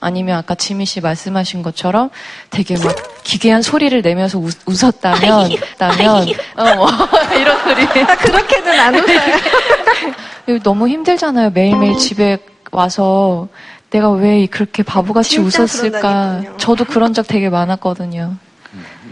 아니면 아까 지민 씨 말씀하신 것처럼 되게 막 기괴한 소리를 내면서 웃, 웃었다면, 다면, 어, 뭐, 이런 소리. 그렇게는 안 웃어요. 너무 힘들잖아요. 매일매일 집에 와서 내가 왜 그렇게 바보같이 웃었을까. 그런다니까요. 저도 그런 적 되게 많았거든요.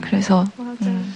그래서 음.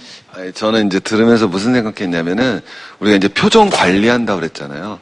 저는 이제 들으면서 무슨 생각했냐면은 우리가 이제 표정 관리한다 그랬잖아요.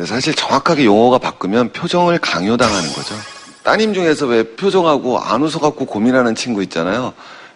근데 사실 정확하게 용어가 바꾸면 표정을 강요당하는 거죠. 따님 중에서 왜 표정하고 안 웃어갖고 고민하는 친구 있잖아요.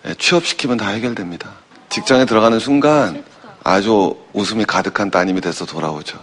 예, 취업시키면 다 해결됩니다. 직장에 들어가는 순간 아주 웃음이 가득한 따님이 돼서 돌아오죠.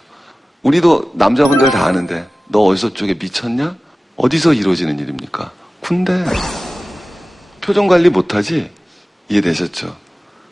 우리도 남자분들 다 아는데 너 어디서 쪽에 미쳤냐? 어디서 이루어지는 일입니까? 군대. 표정 관리 못하지? 이해되셨죠?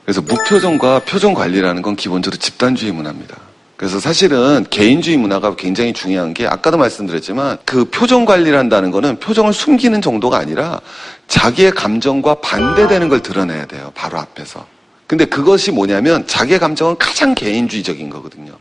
그래서 무표정과 표정 관리라는 건 기본적으로 집단주의 문화입니다. 그래서 사실은 개인주의 문화가 굉장히 중요한 게 아까도 말씀드렸지만 그 표정 관리를 한다는 거는 표정을 숨기는 정도가 아니라 자기의 감정과 반대되는 걸 드러내야 돼요. 바로 앞에서. 근데 그것이 뭐냐면 자기의 감정은 가장 개인주의적인 거거든요.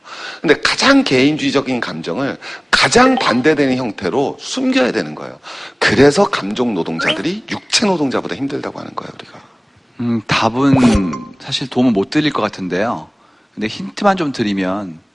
근데 가장 개인주의적인 감정을 가장 반대되는 형태로 숨겨야 되는 거예요. 그래서 감정 노동자들이 육체 노동자보다 힘들다고 하는 거예요, 우리가. 음, 답은 사실 도움을 못 드릴 것 같은데요. 근데 힌트만 좀 드리면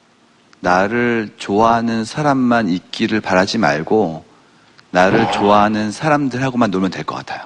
나를 좋아하는 사람만 있기를 바라지 말고 나를 좋아하는 사람들하고만 놀면 될 것 같아요.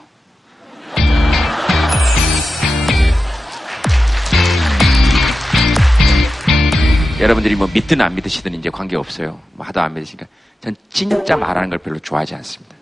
여러분들이 뭐 믿든 안 믿으시든 이제 관계 없어요. 뭐 하도 안 믿으시니까 전 진짜 말하는 걸 별로 좋아하지 않습니다.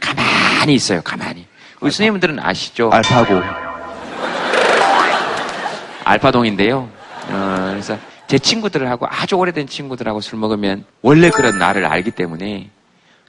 가만히 있어요. 가만히. 우리 선생님들은 아시죠? 알파고. 알파동인데요. 어, 그래서 제 친구들하고 아주 오래된 친구들하고 술 먹으면 원래 그런 나를 알기 때문에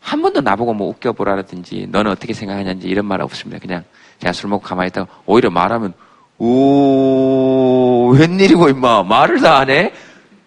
한 번도 나보고 뭐 웃겨보라든지 너는 어떻게 생각하냐든지 이런 말 없습니다. 그냥 제가 술 먹고 가만히 있다가 오히려 말하면 오 웬일이고 임마 말을 다 하네.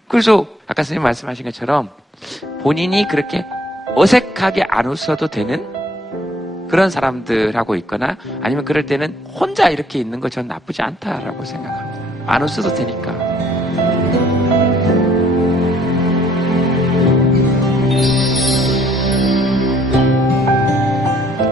그래서 아까 선생님 말씀하신 것처럼 본인이 그렇게 어색하게 안 웃어도 되는 그런 사람들하고 있거나 아니면 그럴 때는 혼자 이렇게 있는 거 전 나쁘지 않다라고 생각합니다. 안 웃어도 되니까.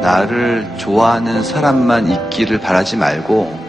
나를 좋아하는 사람만 있기를 바라지 말고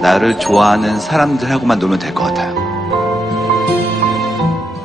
나를 좋아하는 사람들하고만 놀면 될 것 같아요.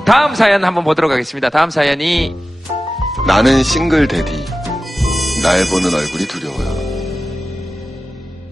다음 사연 한번 보도록 하겠습니다. 다음 사연이 나는 싱글 데디. 날 보는 얼굴이 두려워요.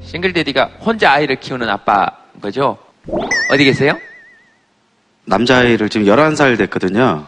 싱글 데디가 혼자 아이를 키우는 아빠 거죠? 어디 계세요? 남자아이를 지금 11살 됐거든요.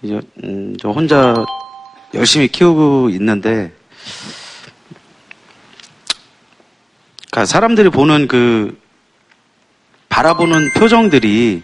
이제, 음, 저 혼자 열심히 키우고 있는데, 그러니까 사람들이 보는 그, 바라보는 표정들이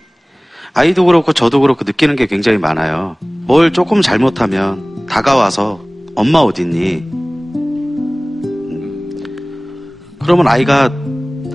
아이도 그렇고 저도 그렇고 느끼는 게 굉장히 많아요. 뭘 조금 잘못하면 다가와서 엄마 어딨니? 음, 그러면 아이가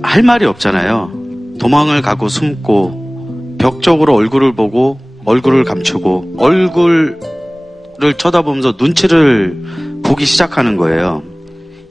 할 말이 없잖아요. 도망을 가고 숨고 벽 쪽으로 얼굴을 보고 얼굴을 감추고 얼굴을 쳐다보면서 눈치를 보기 시작하는 거예요.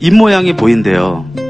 입모양이 보인대요.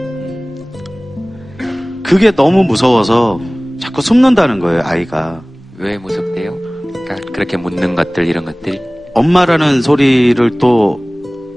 그게 너무 무서워서 자꾸 숨는다는 거예요, 아이가. 왜 무섭대요? 그러니까 그렇게 묻는 것들 이런 것들이 엄마라는 소리를 또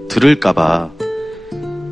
들을까봐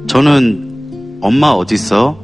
저는 엄마 어딨어?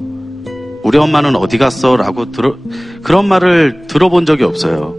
우리 엄마는 어디 갔어? 라고 들어, 그런 말을 들어본 적이 없어요.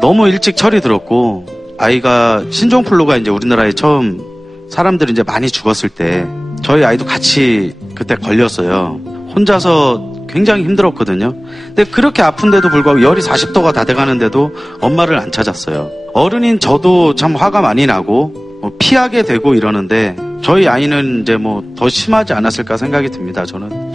너무 일찍 철이 들었고 아이가 신종플루가 이제 우리나라에 처음 사람들이 이제 많이 죽었을 때 저희 아이도 같이 그때 걸렸어요. 혼자서 굉장히 힘들었거든요. 근데 그렇게 아픈데도 불구하고 열이 40도가 다 돼가는데도 엄마를 안 찾았어요. 어른인 저도 참 화가 많이 나고 뭐 피하게 되고 이러는데 저희 아이는 이제 뭐 더 심하지 않았을까 생각이 듭니다. 저는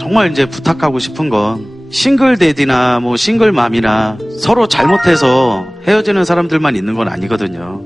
정말 이제 부탁하고 싶은 건 싱글 데디나 뭐 싱글 맘이나 서로 잘못해서 헤어지는 사람들만 있는 건 아니거든요.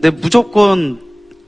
근데 무조건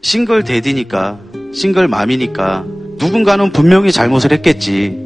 싱글 데디니까 싱글 맘이니까 누군가는 분명히 잘못을 했겠지.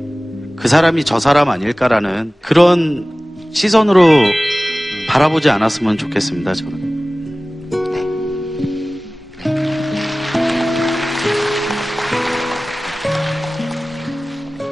그 사람이 저 사람 아닐까라는 그런 시선으로 바라보지 않았으면 좋겠습니다, 저는.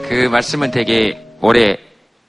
그 말씀은 되게 오래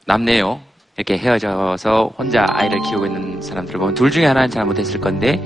남네요. 이렇게 헤어져서 혼자 아이를 키우고 있는 사람들을 보면 둘 중에 하나는 잘못했을 건데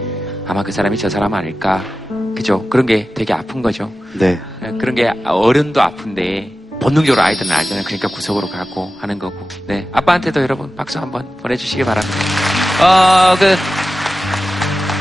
아마 그 사람이 저 사람 아닐까. 그죠? 그런 게 되게 아픈 거죠. 네. 그런 게 어른도 아픈데 본능적으로 아이들은 알잖아요. 그러니까 구석으로 가고 하는 거고. 네. 아빠한테도 여러분 박수 한번 보내주시기 바랍니다. 어, 그,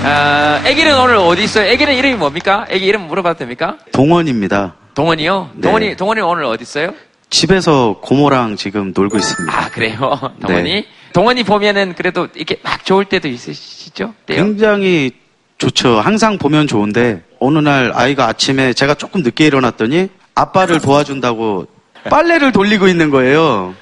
아, 애기는 오늘 어디 있어요? 애기는 이름이 뭡니까? 애기 이름 물어봐도 됩니까? 동원입니다. 동원이요? 네. 동원이, 동원이 오늘 어디 있어요? 집에서 고모랑 지금 놀고 있습니다. 아, 그래요? 동원이? 네. 동원이 보면은 그래도 이렇게 막 좋을 때도 있으시죠? 때요? 굉장히 좋죠. 항상 보면 좋은데 어느 날 아이가 아침에 제가 조금 늦게 일어났더니 아빠를 도와준다고 빨래를 돌리고 있는 거예요.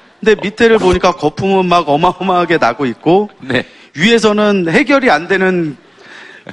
근데 밑에를 보니까 거품은 막 어마어마하게 나고 있고 네. 위에서는 해결이 안 되는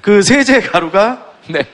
그 세제 가루가 네.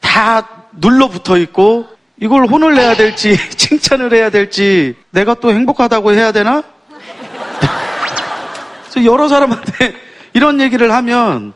다 눌러 붙어 있고 이걸 혼을 내야 될지 칭찬을 해야 될지 내가 또 행복하다고 해야 되나? 그래서 여러 사람한테 이런 얘기를 하면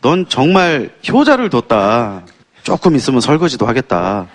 넌 정말 효자를 뒀다. 조금 있으면 설거지도 하겠다.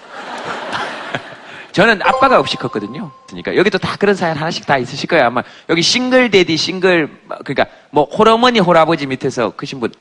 저는 아빠가 없이 컸거든요. 그러니까 여기도 다 그런 사연 하나씩 다 있으실 거예요. 아마 여기 싱글 데디, 싱글 그러니까 뭐 홀어머니, 홀아버지 밑에서 크신 분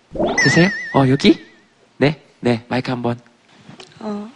계세요? 어 여기? 네, 네 마이크 한번. 어.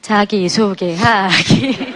자기 소개하기.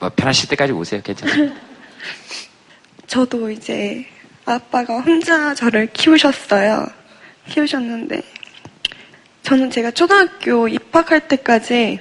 뭐 편하실 때까지 오세요. 괜찮아요. 저도 이제 아빠가 혼자 저를 키우셨어요. 키우셨는데 저는 제가 초등학교 입학할 때까지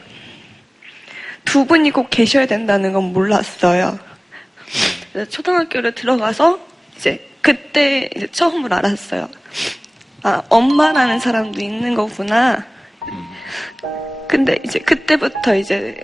두 분이 꼭 계셔야 된다는 건 몰랐어요. 초등학교를 들어가서 이제 그때 이제 처음으로 알았어요. 아, 엄마라는 사람도 있는 거구나. 근데 이제 그때부터 이제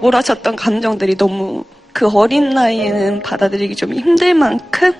몰아쳤던 감정들이 너무 그 어린 나이에는 받아들이기 좀 힘들 만큼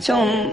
좀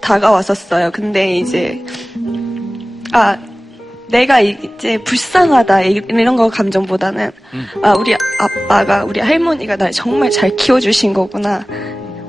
다가왔었어요. 근데 이제 아 내가 이제 불쌍하다 이런 거 감정보다는 아 우리 아빠가 우리 할머니가 날 정말 잘 키워주신 거구나.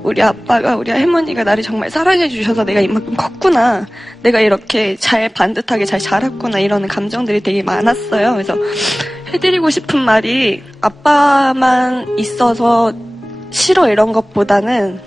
우리 아빠가 우리 할머니가 나를 정말 사랑해 주셔서 내가 이만큼 컸구나. 내가 이렇게 잘 반듯하게 잘 자랐구나 이런 감정들이 되게 많았어요. 그래서 해드리고 싶은 말이 아빠만 있어서 싫어 이런 것보다는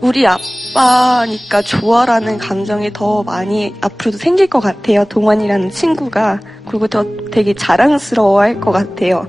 우리 아빠니까 좋아라는 감정이 더 많이 앞으로도 생길 것 같아요. 동원이라는 친구가. 그리고 더 되게 자랑스러워 할 것 같아요.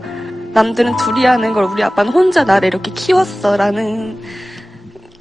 남들은 둘이 하는 걸 우리 아빠는 혼자 나를 이렇게 키웠어라는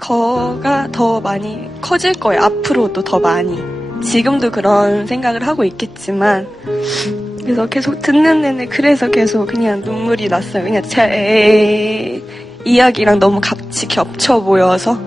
거가 더 많이 커질 거예요. 앞으로도 더 많이. 지금도 그런 생각을 하고 있겠지만 그래서 계속 듣는 내내 그래서 계속 그냥 눈물이 났어요. 그냥 제 이야기랑 너무 같이 겹쳐 보여서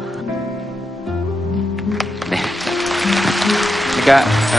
그러니까 어,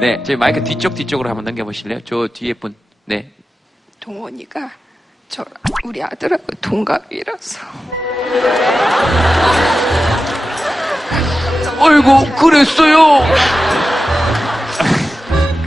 네, 저희 마이크 뒤쪽 뒤쪽으로 한번 넘겨 보실래요? 저 뒤에 분, 네, 동원이가 저 우리 아들하고 동갑이라서 어이구 그랬어요.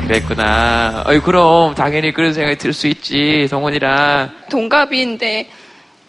그랬구나. 어이 그럼 당연히 그런 생각이 들 수 있지, 동원이랑. 동갑인데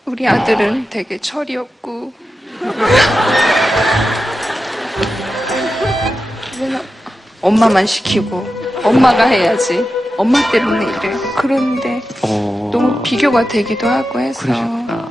우리 아들은 되게 철이 없고 엄마만 시키고 엄마가 해야지 엄마 때문에 이래 그런데 어, 너무 비교가 되기도 하고 해서 그러셨구나.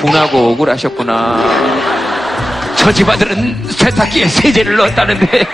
분하고 억울하셨구나. 저 집아들은 세탁기에 세제를 넣었다는데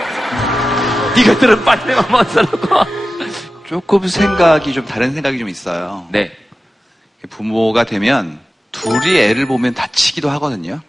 이것들은 빨래만 못 쓰라고. 조금 생각이 좀 다른 생각이 좀 있어요. 네. 부모가 되면 둘이 애를 보면 다치기도 하거든요.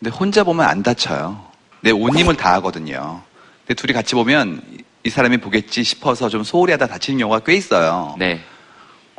근데 혼자 보면 안 다쳐요. 내 온 힘을 다 하거든요. 근데 둘이 같이 보면 이- 이 사람이 보겠지 싶어서 좀 소홀히 하다 다치는 경우가 꽤 있어요. 네.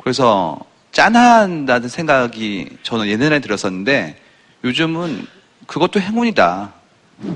그래서 짠한다는 생각이 저는 예전에 들었었는데 요즘은 그것도 행운이다.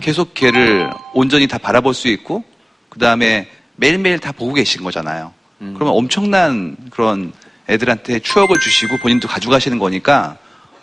계속 걔를 온전히 다 바라볼 수 있고 그 다음에 매일매일 다 보고 계신 거잖아요. 그러면 엄청난 그런 애들한테 추억을 주시고 본인도 가져가시는 거니까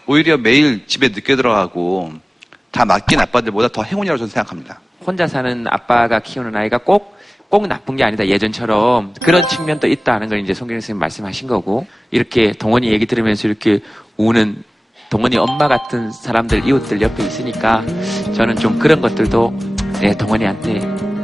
오히려 매일 집에 늦게 들어가고 다 맡긴 아빠들보다 더 행운이라고 저는 생각합니다. 혼자 사는 아빠가 키우는 아이가 꼭, 꼭 나쁜 게 아니다. 예전처럼 그런 측면도 있다는 걸 이제 송경 선생님 말씀하신 거고, 이렇게 동원이 얘기 들으면서 이렇게 우는 동원이 엄마 같은 사람들, 이웃들 옆에 있으니까 저는 좀 그런 것들도 내 동원이한테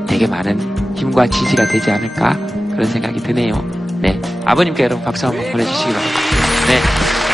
되게 많은 힘과 지지가 되지 않을까 그런 생각이 드네요. 네. 아버님께 여러분 박수 한번 보내주시기 바랍니다. 네.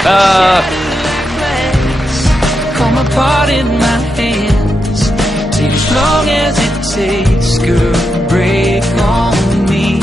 어, as long as it takes, girl. Break on me.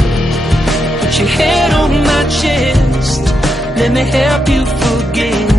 Put your head on my chest. Let me help you forget.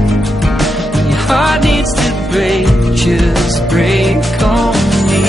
When your heart needs to break, just break on me.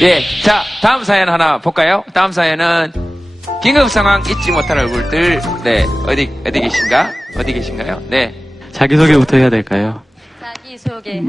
예, 자, 다음 사연 하나 볼까요? 다음 사연은 긴급 상황 잊지 못할 얼굴들. 네, 어디 어디 계신가? 어디 계신가요? 네. 자기소개부터 해야 될까요? 자기소개.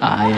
아, 예.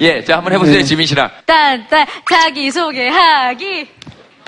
예, 자 한번 해보세요, 네. 지민 씨랑. 딴딴 자기 소개하기.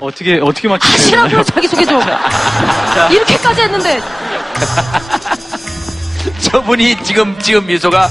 어떻게, 어떻게 맞추세요? 싫어요 자기 소개 좀. 이렇게까지 했는데 저분이 지금 지금 미소가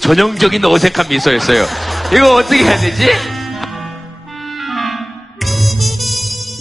전형적인 어색한 미소였어요. 이거 어떻게 해야 되지?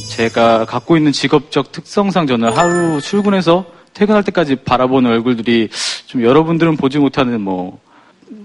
제가 갖고 있는 직업적 특성상 저는 하루 출근해서 퇴근할 때까지 바라보는 얼굴들이 좀 여러분들은 보지 못하는 뭐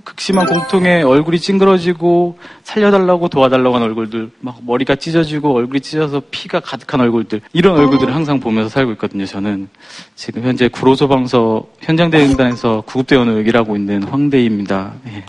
극심한 공통의 얼굴이 찡그러지고 살려달라고 도와달라고 하는 얼굴들 막 머리가 찢어지고 얼굴이 찢어서 피가 가득한 얼굴들 이런 얼굴들을 항상 보면서 살고 있거든요 저는 지금 현재 구로소방서 현장대응단에서 구급대원으로 일하고 있는 황대희입니다 예. 네.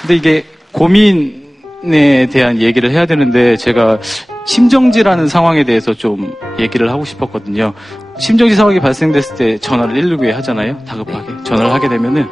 근데 이게 고민에 대한 얘기를 해야 되는데 제가 심정지라는 상황에 대해서 좀 얘기를 하고 싶었거든요. 심정지 상황이 발생됐을 때 전화를 119에 하잖아요. 다급하게. 전화를 하게 되면은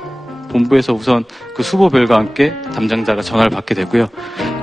본부에서 우선 그 수보별과 함께 담당자가 전화를 받게 되고요.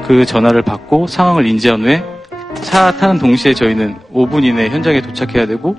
그 전화를 받고 상황을 인지한 후에 차 타는 동시에 저희는 5분 이내에 현장에 도착해야 되고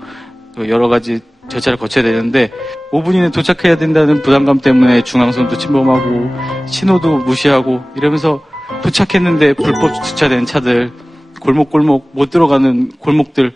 또 여러 가지 절차를 거쳐야 되는데 5분 이내 도착해야 된다는 부담감 때문에 중앙선도 침범하고 신호도 무시하고 이러면서 도착했는데 불법 주차된 차들 골목골목 못 들어가는 골목들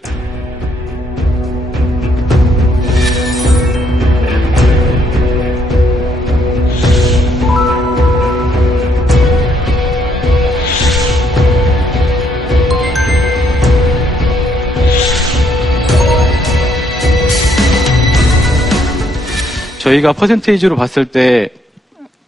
저희가 퍼센테이지로 봤을 때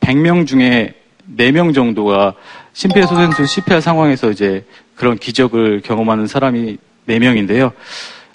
100명 중에 4명 정도가 심폐소생술 CPR 상황에서 이제 그런 기적을 경험하는 사람이 4명인데요.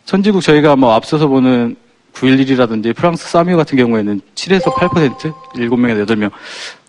선진국 저희가 뭐 앞서서 보는 911이라든지 프랑스 사뮤 같은 경우에는 7에서 8%, 7명에서 8명.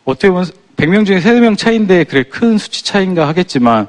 어떻게 보면 100명 중에 3명 차이인데 그래 큰 수치 차이인가 하겠지만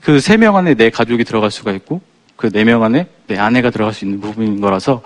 그 3명 안에 내 가족이 들어갈 수가 있고 그 4명 안에 내 아내가 들어갈 수 있는 부분인 거라서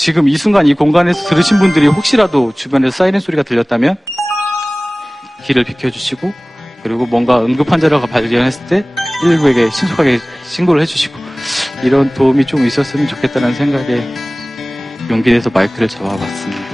지금 이 순간 이 공간에서 들으신 분들이 혹시라도 주변에서 사이렌 소리가 들렸다면 길을 비켜주시고 그리고 뭔가 응급 환자를 발견했을 때 119에게 신속하게 신고를 해주시고 이런 도움이 좀 있었으면 좋겠다는 생각에 용기 내서 마이크를 잡아봤습니다.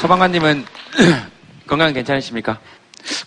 소방관님은 건강 괜찮으십니까?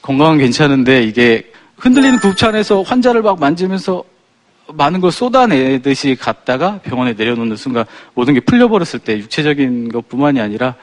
건강은 괜찮은데 이게 흔들리는 구급차 안에서 환자를 막 만지면서 많은 걸 쏟아내듯이 갔다가 병원에 내려놓는 순간 모든 게 풀려버렸을 때 육체적인 것뿐만이 아니라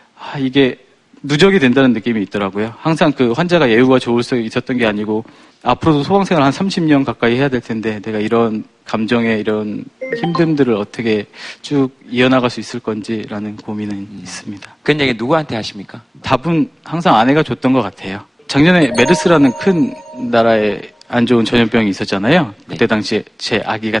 아, 이게 누적이 된다는 느낌이 있더라고요. 항상 그 환자가 예후가 좋을 수 있었던 게 아니고 앞으로도 소방생활 한 30년 가까이 해야 될 텐데 내가 이런 감정에 이런 힘듦들을 어떻게 쭉 이어나갈 수 있을 건지라는 고민은 있습니다. 그런 얘기 누구한테 하십니까? 답은 항상 아내가 줬던 것 같아요. 작년에 메르스라는 큰 나라에 안 좋은 전염병이 있었잖아요. 그때 당시에 제 아기가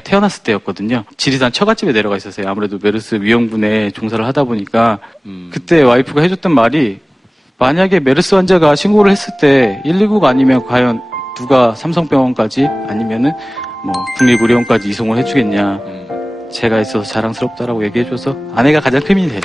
태어났을 때였거든요. 지리산 처갓집에 내려가 있었어요. 아무래도 메르스 위험군에 종사를 하다 보니까 그때 와이프가 해줬던 말이 만약에 메르스 환자가 신고를 했을 때 119가 아니면 과연 누가 삼성병원까지 아니면은 뭐 국립의료원까지 이송을 해주겠냐. 제가 있어서 자랑스럽다라고 얘기해줘서 아내가 가장 큰 힘이 돼요.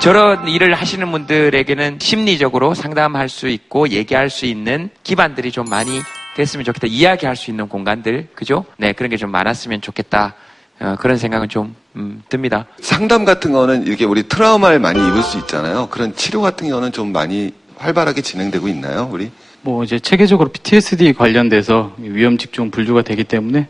저런 일을 하시는 분들에게는 심리적으로 상담할 수 있고 얘기할 수 있는 기반들이 좀 많이 됐으면 좋겠다. 이야기할 수 있는 공간들, 그죠? 네, 그런 게 좀 많았으면 좋겠다. 어, 그런 생각은 좀 음, 듭니다. 상담 같은 거는 이렇게 우리 트라우마를 많이 입을 수 있잖아요. 그런 치료 같은 거는 좀 많이 활발하게 진행되고 있나요, 우리? 뭐 이제 체계적으로 PTSD 관련돼서 위험 직종 분류가 되기 때문에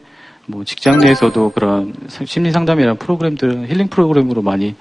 뭐 직장 내에서도 그런 심리 상담이라는 프로그램들은 힐링 프로그램으로 많이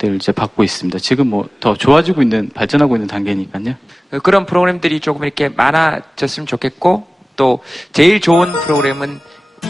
들 이제 받고 있습니다. 지금 뭐 더 좋아지고 있는 발전하고 있는 단계니까요. 그런 프로그램들이 조금 이렇게 많아졌으면 좋겠고 또 제일 좋은 프로그램은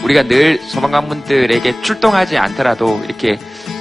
우리가 늘 소방관분들에게 출동하지 않더라도 이렇게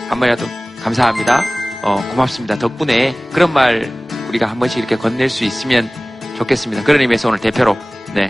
한 번이라도 감사합니다. 어, 고맙습니다. 덕분에 그런 말 우리가 한 번씩 이렇게 건넬 수 있으면 좋겠습니다. 그런 의미에서 오늘 대표로 네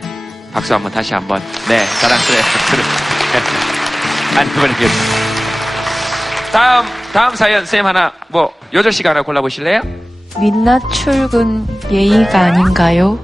박수 한번 다시 한번 네 자랑스레 박수를 많이 보내겠습니다. 다음 다음 사연 쌤 하나 뭐 요절 씨가 하나 골라보실래요? 민낯 출근 예의가 아닌가요?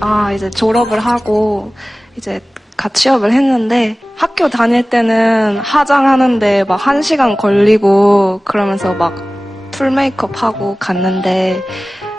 아, 이제 졸업을 하고 이제 갓 취업을 했는데 학교 다닐 때는 화장하는데 막 한 시간 걸리고 그러면서 막 풀 메이크업 하고 갔는데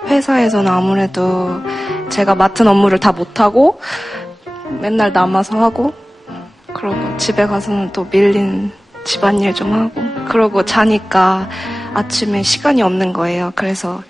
회사에서는 아무래도 제가 맡은 업무를 다 못하고 맨날 남아서 하고 그러고 집에 가서는 또 밀린 집안일 좀 하고 그러고 자니까 아침에 시간이 없는 거예요. 그래서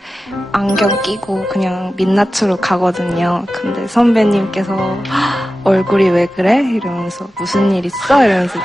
안경 끼고 그냥 민낯으로 가거든요. 근데 선배님께서 "헉, 얼굴이 왜 그래? 이러면서 무슨 일 있어? 이러면서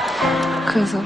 그래서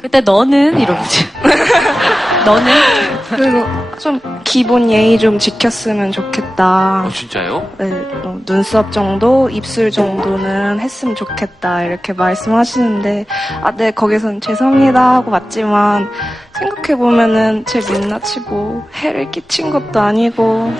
그때 너는 이러지. 너는 그리고 좀 기본 예의 좀 지켰으면 좋겠다. 어, 진짜요? 네, 어, 눈썹 정도, 입술 정도는 했으면 좋겠다 이렇게 말씀하시는데 아, 네 거기선 죄송합니다 하고 맞지만 생각해 보면은 제 민낯이 뭐 해를 끼친 것도 아니고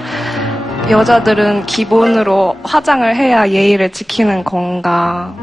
여자들은 기본으로 화장을 해야 예의를 지키는 건가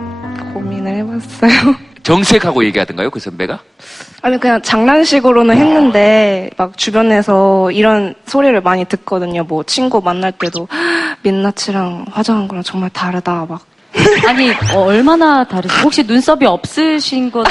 고민을 해봤어요. 정색하고 얘기하던가요 그 선배가? 아니 그냥 장난식으로는 했는데 막 주변에서 이런 소리를 많이 듣거든요. 뭐 친구 만날 때도 민낯이랑 화장한 거랑 정말 다르다 막 아니 어, 얼마나 다르지? 혹시 눈썹이 없으신 건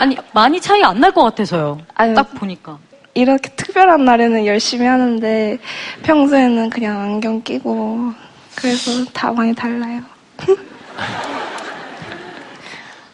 아니 많이 차이 안 날 것 같아서요. 딱 보니까 이렇게 특별한 날에는 열심히 하는데 평소에는 그냥 안경 끼고 그래서 다 많이 달라요.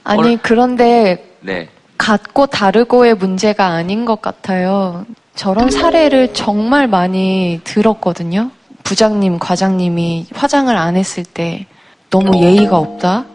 아니, 그런데 네. 같고 다르고의 문제가 아닌 것 같아요. 저런 사례를 정말 많이 들었거든요. 부장님, 과장님이 화장을 안 했을 때 너무 예의가 없다?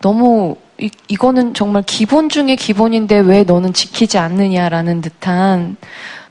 너무 이, 이거는 정말 기본 중에 기본인데 왜 너는 지키지 않느냐라는 듯한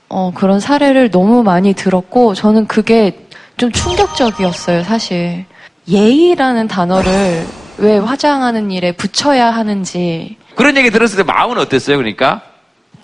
어, 그런 사례를 너무 많이 들었고 저는 그게 좀 충격적이었어요, 사실. 예의라는 단어를 왜 화장하는 일에 붙여야 하는지 그런 얘기 들었을 때 마음은 어땠어요, 그러니까?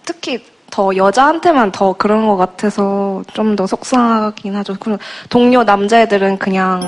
특히 더 여자한테만 더 그런 것 같아서 좀 더 속상하긴 하죠. 그리고 동료 남자애들은 그냥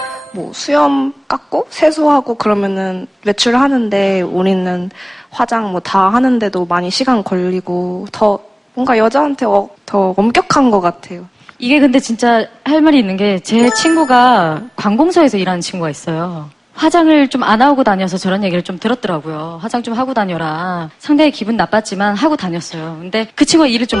뭐 수염 깎고 세수하고 그러면은 외출하는데 우리는 화장 뭐 다 하는데도 많이 시간 걸리고 더 뭔가 여자한테 어- 더 엄격한 것 같아요. 이게 근데 진짜 할 말이 있는 게 제 친구가 관공서에서 일하는 친구가 있어요. 화장을 좀 안 하고 다녀서 저런 얘기를 좀 들었더라고요. 화장 좀 하고 다녀라. 상당히 기분 나빴지만 하고 다녔어요. 근데 그 친구가 일을 좀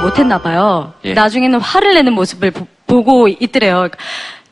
못했나 봐요. 예. 나중에는 화를 내는 모습을 보, 고 있더래요.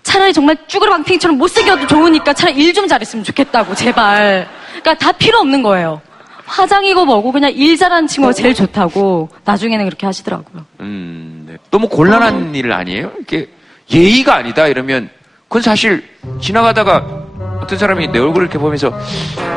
차라리 정말 쭈그르방핑처럼 못생겨도 좋으니까 차라리 일 좀 잘했으면 좋겠다고 제발. 그러니까 다 필요 없는 거예요. 화장이고 뭐고 그냥 일 잘하는 친구가 제일 좋다고 나중에는 그렇게 하시더라고요. 음, 네. 너무 곤란한 일 아니에요? 이렇게 예의가 아니다 이러면 그건 사실 지나가다가 어떤 사람이 내 얼굴을 이렇게 보면서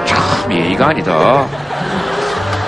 참 예의가 아니다.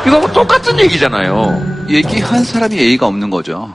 이거하고 똑같은 얘기잖아요. 얘기한 사람이 예의가 없는 거죠.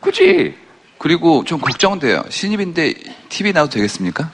그지? 그리고 좀 걱정돼요. 신입인데 TV 나와도 되겠습니까?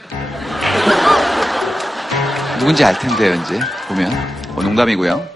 누군지 알 텐데요, 이제 보면. 어, 농담이고요.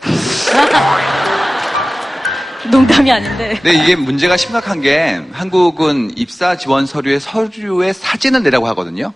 농담이 아닌데. 네, 이게 문제가 심각한 게 한국은 입사 지원 서류에 서류에 사진을 내라고 하거든요.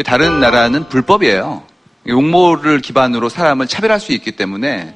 그 다른 나라는 불법이에요. 용모를 기반으로 사람을 차별할 수 있기 때문에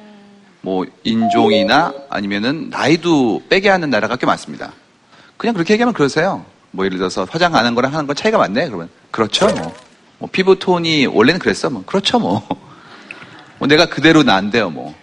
뭐 인종이나 아니면은 나이도 빼게 하는 나라가 꽤 많습니다. 그냥 그렇게 얘기하면 그러세요. 뭐 예를 들어서 화장 안 한 거랑 하는 건 차이가 많네. 그러면 그렇죠. 뭐, 뭐 피부 톤이 원래는 그랬어. 뭐 그렇죠. 뭐. 뭐 내가 그대로 난데요. 뭐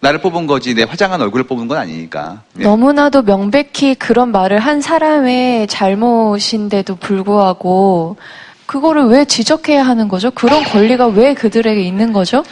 나를 뽑은 거지 내 화장한 얼굴을 뽑은 건 아니니까. 예. 너무나도 명백히 그런 말을 한 사람의 잘못인데도 불구하고 그거를 왜 지적해야 하는 거죠? 그런 권리가 왜 그들에게 있는 거죠?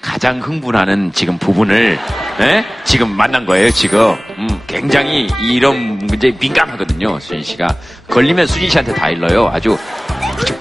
가장 흥분하는 지금 부분을 예? 지금 만난 거예요 지금 음, 굉장히 이런 문제에 민감하거든요 수진 씨가 걸리면 수진 씨한테 다 일러요 아주 아주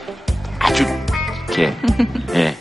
아주 이렇게 예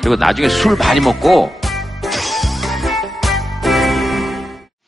그리고 나중에 술 많이 먹고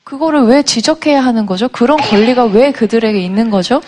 그거를 왜 지적해야 하는 거죠? 그런 권리가 왜 그들에게 있는 거죠?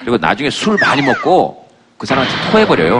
그리고 나중에 술 많이 먹고 그 사람한테 토해버려요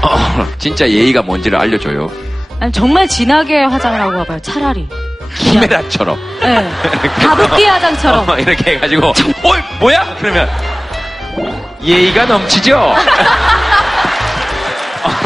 어, 진짜 예의가 뭔지를 알려줘요 아니, 정말 진하게 화장을 하고 와봐요. 차라리. 키메라처럼 네. 가습기 화장처럼. 어, 이렇게 해가지고 어 뭐야 그러면 예의가 넘치죠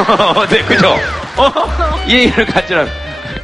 어, 네 그죠 어, 예의를 가지라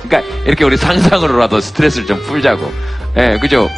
그러니까 이렇게 우리 상상으로라도 스트레스를 좀 풀자고 예 그죠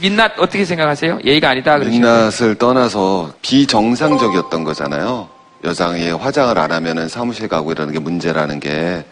민낯 어떻게 생각하세요 예의가 아니다 그러시죠 민낯을 떠나서 비정상적이었던 거잖아요. 여성이 화장을 안 하면은 사무실 가고 이러는 게 문제라는 게.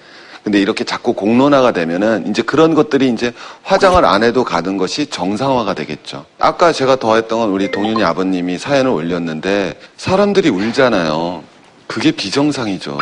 근데 이렇게 자꾸 공론화가 되면은 이제 그런 것들이 이제 화장을 안 해도 가는 것이 정상화가 되겠죠. 아까 제가 더했던 건 우리 동윤이 아버님이 사연을 올렸는데 사람들이 울잖아요. 그게 비정상이죠.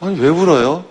아니 왜 울어요?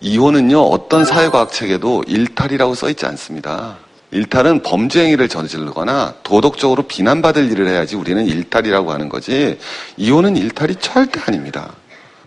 이혼은요 어떤 사회과학 책에도 일탈이라고 써 있지 않습니다. 일탈은 범죄 행위를 저지르거나 도덕적으로 비난받을 일을 해야지 우리는 일탈이라고 하는 거지 이혼은 일탈이 절대 아닙니다.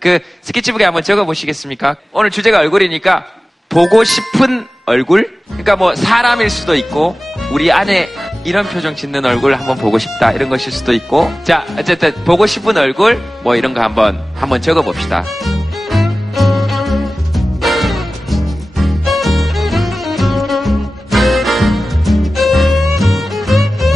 그 스케치북에 한번 적어 보시겠습니까? 오늘 주제가 얼굴이니까 보고 싶은 얼굴? 그러니까 뭐 사람일 수도 있고 우리 안에 이런 표정 짓는 얼굴 한번 보고 싶다 이런 것일 수도 있고 자 어쨌든 보고 싶은 얼굴 뭐 이런 거 한번 한번 적어 봅시다.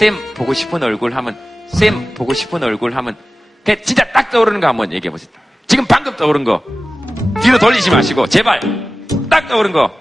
쌤 보고 싶은 얼굴 하면 쌤 보고 싶은 얼굴 하면 그냥 진짜 딱 떠오르는 거 한번 얘기해 보세요. 지금 방금 떠오른 거 뒤로 돌리지 마시고 제발 딱 떠오른 거.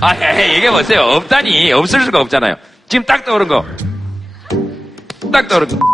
아, 예, 얘기해 보세요. 없다니 없을 수가 없잖아요. 지금 딱 떠오른 거. 딱 떠오른 거.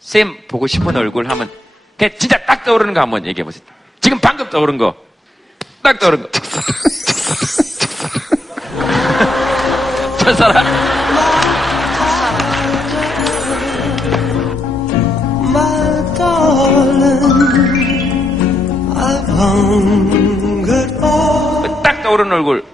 쌤 보고 싶은 얼굴 하면 그냥 진짜 딱 떠오르는 거 한번 얘기해 보세요. 지금 방금 떠오른 거. 딱 떠오른 거. 첫사랑. 딱 떠오르는 얼굴.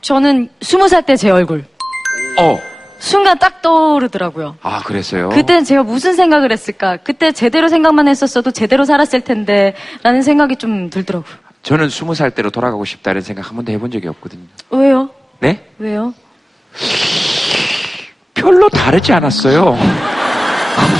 저는 스무 살 때 제 얼굴. 어. 순간 딱 떠오르더라고요. 아, 그랬어요? 그때는 제가 무슨 생각을 했을까? 그때 제대로 생각만 했었어도 제대로 살았을 텐데, 라는 생각이 좀 들더라고요. 저는 스무 살 때로 돌아가고 싶다는 생각 한 번도 해본 적이 없거든요. 왜요? 네? 왜요? 별로 다르지 않았어요.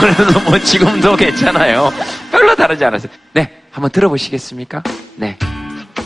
그래도 뭐 지금도 괜찮아요. 별로 다르지 않았어요. 네, 한번 들어보시겠습니까? 네.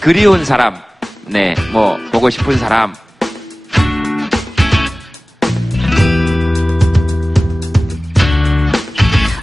그리운 사람, 네, 뭐, 보고 싶은 사람.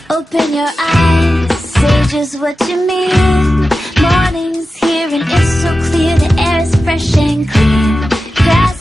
Open your eyes, say just what you mean. Morning's here and it's so clear, the air is fresh and clean.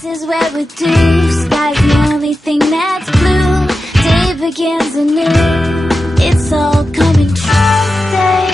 Grass is wet with dew, sky's the only thing that's blue. Day begins anew, it's all coming true. Day.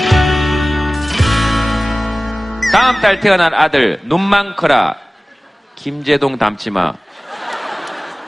다음 달 태어난 아들, 눈만 커라. 김재동 닮지 마.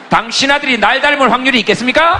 당신 아들이 날 닮을 확률이 있겠습니까?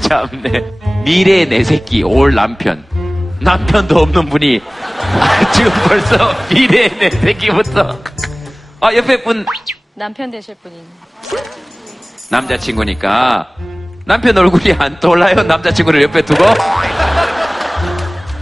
참네. 미래의 내 새끼, 올 남편. 남편도 없는 분이 아, 지금 벌써 미래의 내 새끼부터. 아, 옆에 분 남편 되실 분이. 남자친구니까 남편 얼굴이 안 떠올라요? 남자친구를 옆에 두고?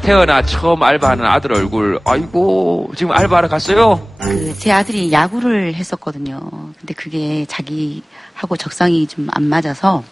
태어나 처음 알바하는 아들 얼굴. 아이고, 지금 알바하러 갔어요? 그 제 아들이 야구를 했었거든요. 근데 그게 자기하고 적성이 좀 안 맞아서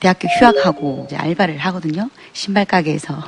대학교 휴학하고 이제 알바를 하거든요. 신발 가게에서.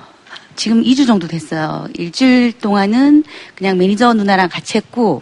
지금 2주 정도 됐어요. 일주일 동안은 그냥 매니저 누나랑 같이 했고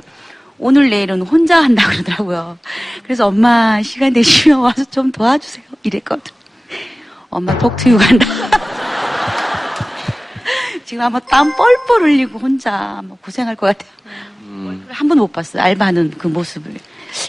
오늘 내일은 혼자 한다 그러더라고요. 그래서 엄마 시간 되시면 와서 좀 도와주세요. 이랬거든. 엄마 독투유 간다. 지금 아마 땀 뻘뻘 흘리고 혼자 아마 고생할 것 같아요. 한 번도 못 봤어요. 알바하는 그 모습을.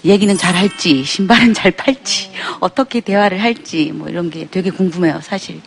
얘기는 잘 할지, 신발은 잘 팔지, 어떻게 대화를 할지, 뭐 이런 게 되게 궁금해요, 사실.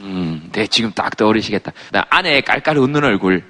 음, 네, 지금 딱 떠오르시겠다. 나 아내의 깔깔 웃는 얼굴.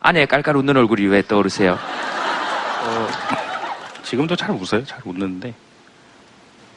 아내의 깔깔 웃는 얼굴이 왜 떠오르세요? 어, 지금도 잘 웃어요. 잘 웃는데.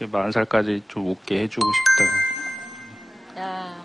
40살까지 좀 웃게 해주고 싶다.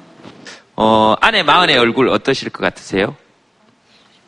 어, 아내 마흔의 얼굴 어떠실 것 같으세요?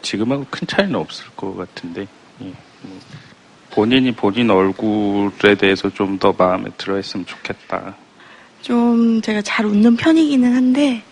지금하고 큰 차이는 없을 것 같은데. 예, 뭐 본인이 본인 얼굴에 대해서 좀 더 마음에 들어 했으면 좋겠다. 좀 제가 잘 웃는 편이기는 한데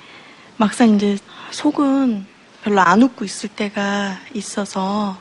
막상 이제 속은 별로 안 웃고 있을 때가 있어서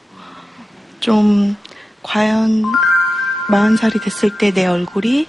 좀 과연 마흔 살이 됐을 때 내 얼굴이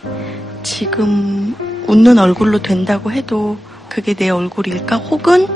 지금 웃는 얼굴로 된다고 해도 그게 내 얼굴일까? 혹은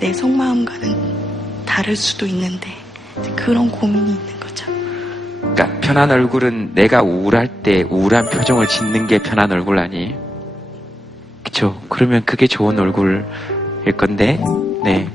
내 속마음과는 다를 수도 있는데 그런 고민이 있는 거죠. 그러니까 편한 얼굴은 내가 우울할 때 우울한 표정을 짓는 게 편한 얼굴 아니에요? 그쵸? 그러면 그게 좋은 얼굴일 건데, 네.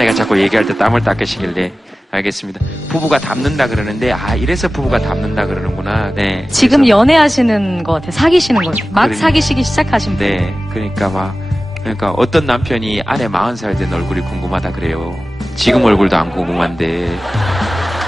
아내가 자꾸 얘기할 때 땀을 닦으시길래 알겠습니다. 부부가 닮는다 그러는데 아 이래서 부부가 닮는다 그러는구나. 네. 지금 연애하시는 것 같아요. 사귀시는 것 같아요. 막 그러니까. 사귀시기 시작하신 분. 네. 그러니까 막 그러니까 어떤 남편이 아내 40살 된 얼굴이 궁금하다 그래요. 지금 얼굴도 안 궁금한데.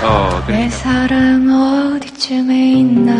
어, 내 사랑 어디쯤에 있나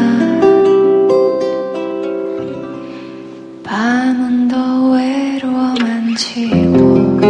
밤은 더 외로워만 지고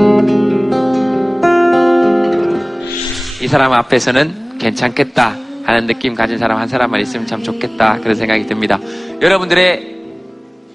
이 사람 앞에서는 괜찮겠다 하는 느낌 가진 사람 한 사람만 있으면 참 좋겠다 그런 생각이 듭니다. 여러분들의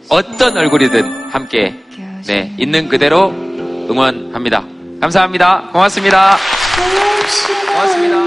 어떤 얼굴이든 함께 네 있는 그대로 응원합니다. 감사합니다. 고맙습니다. 고맙습니다.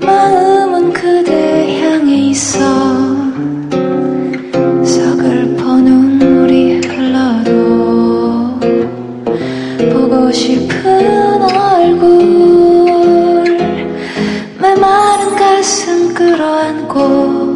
마음은 그대 향해 있어 끌어안고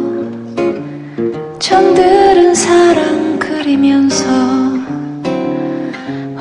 정들은 사랑 그리면서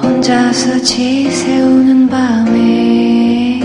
혼자서 지새우는 밤에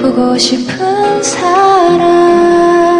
보고 싶은 사람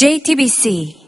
JTBC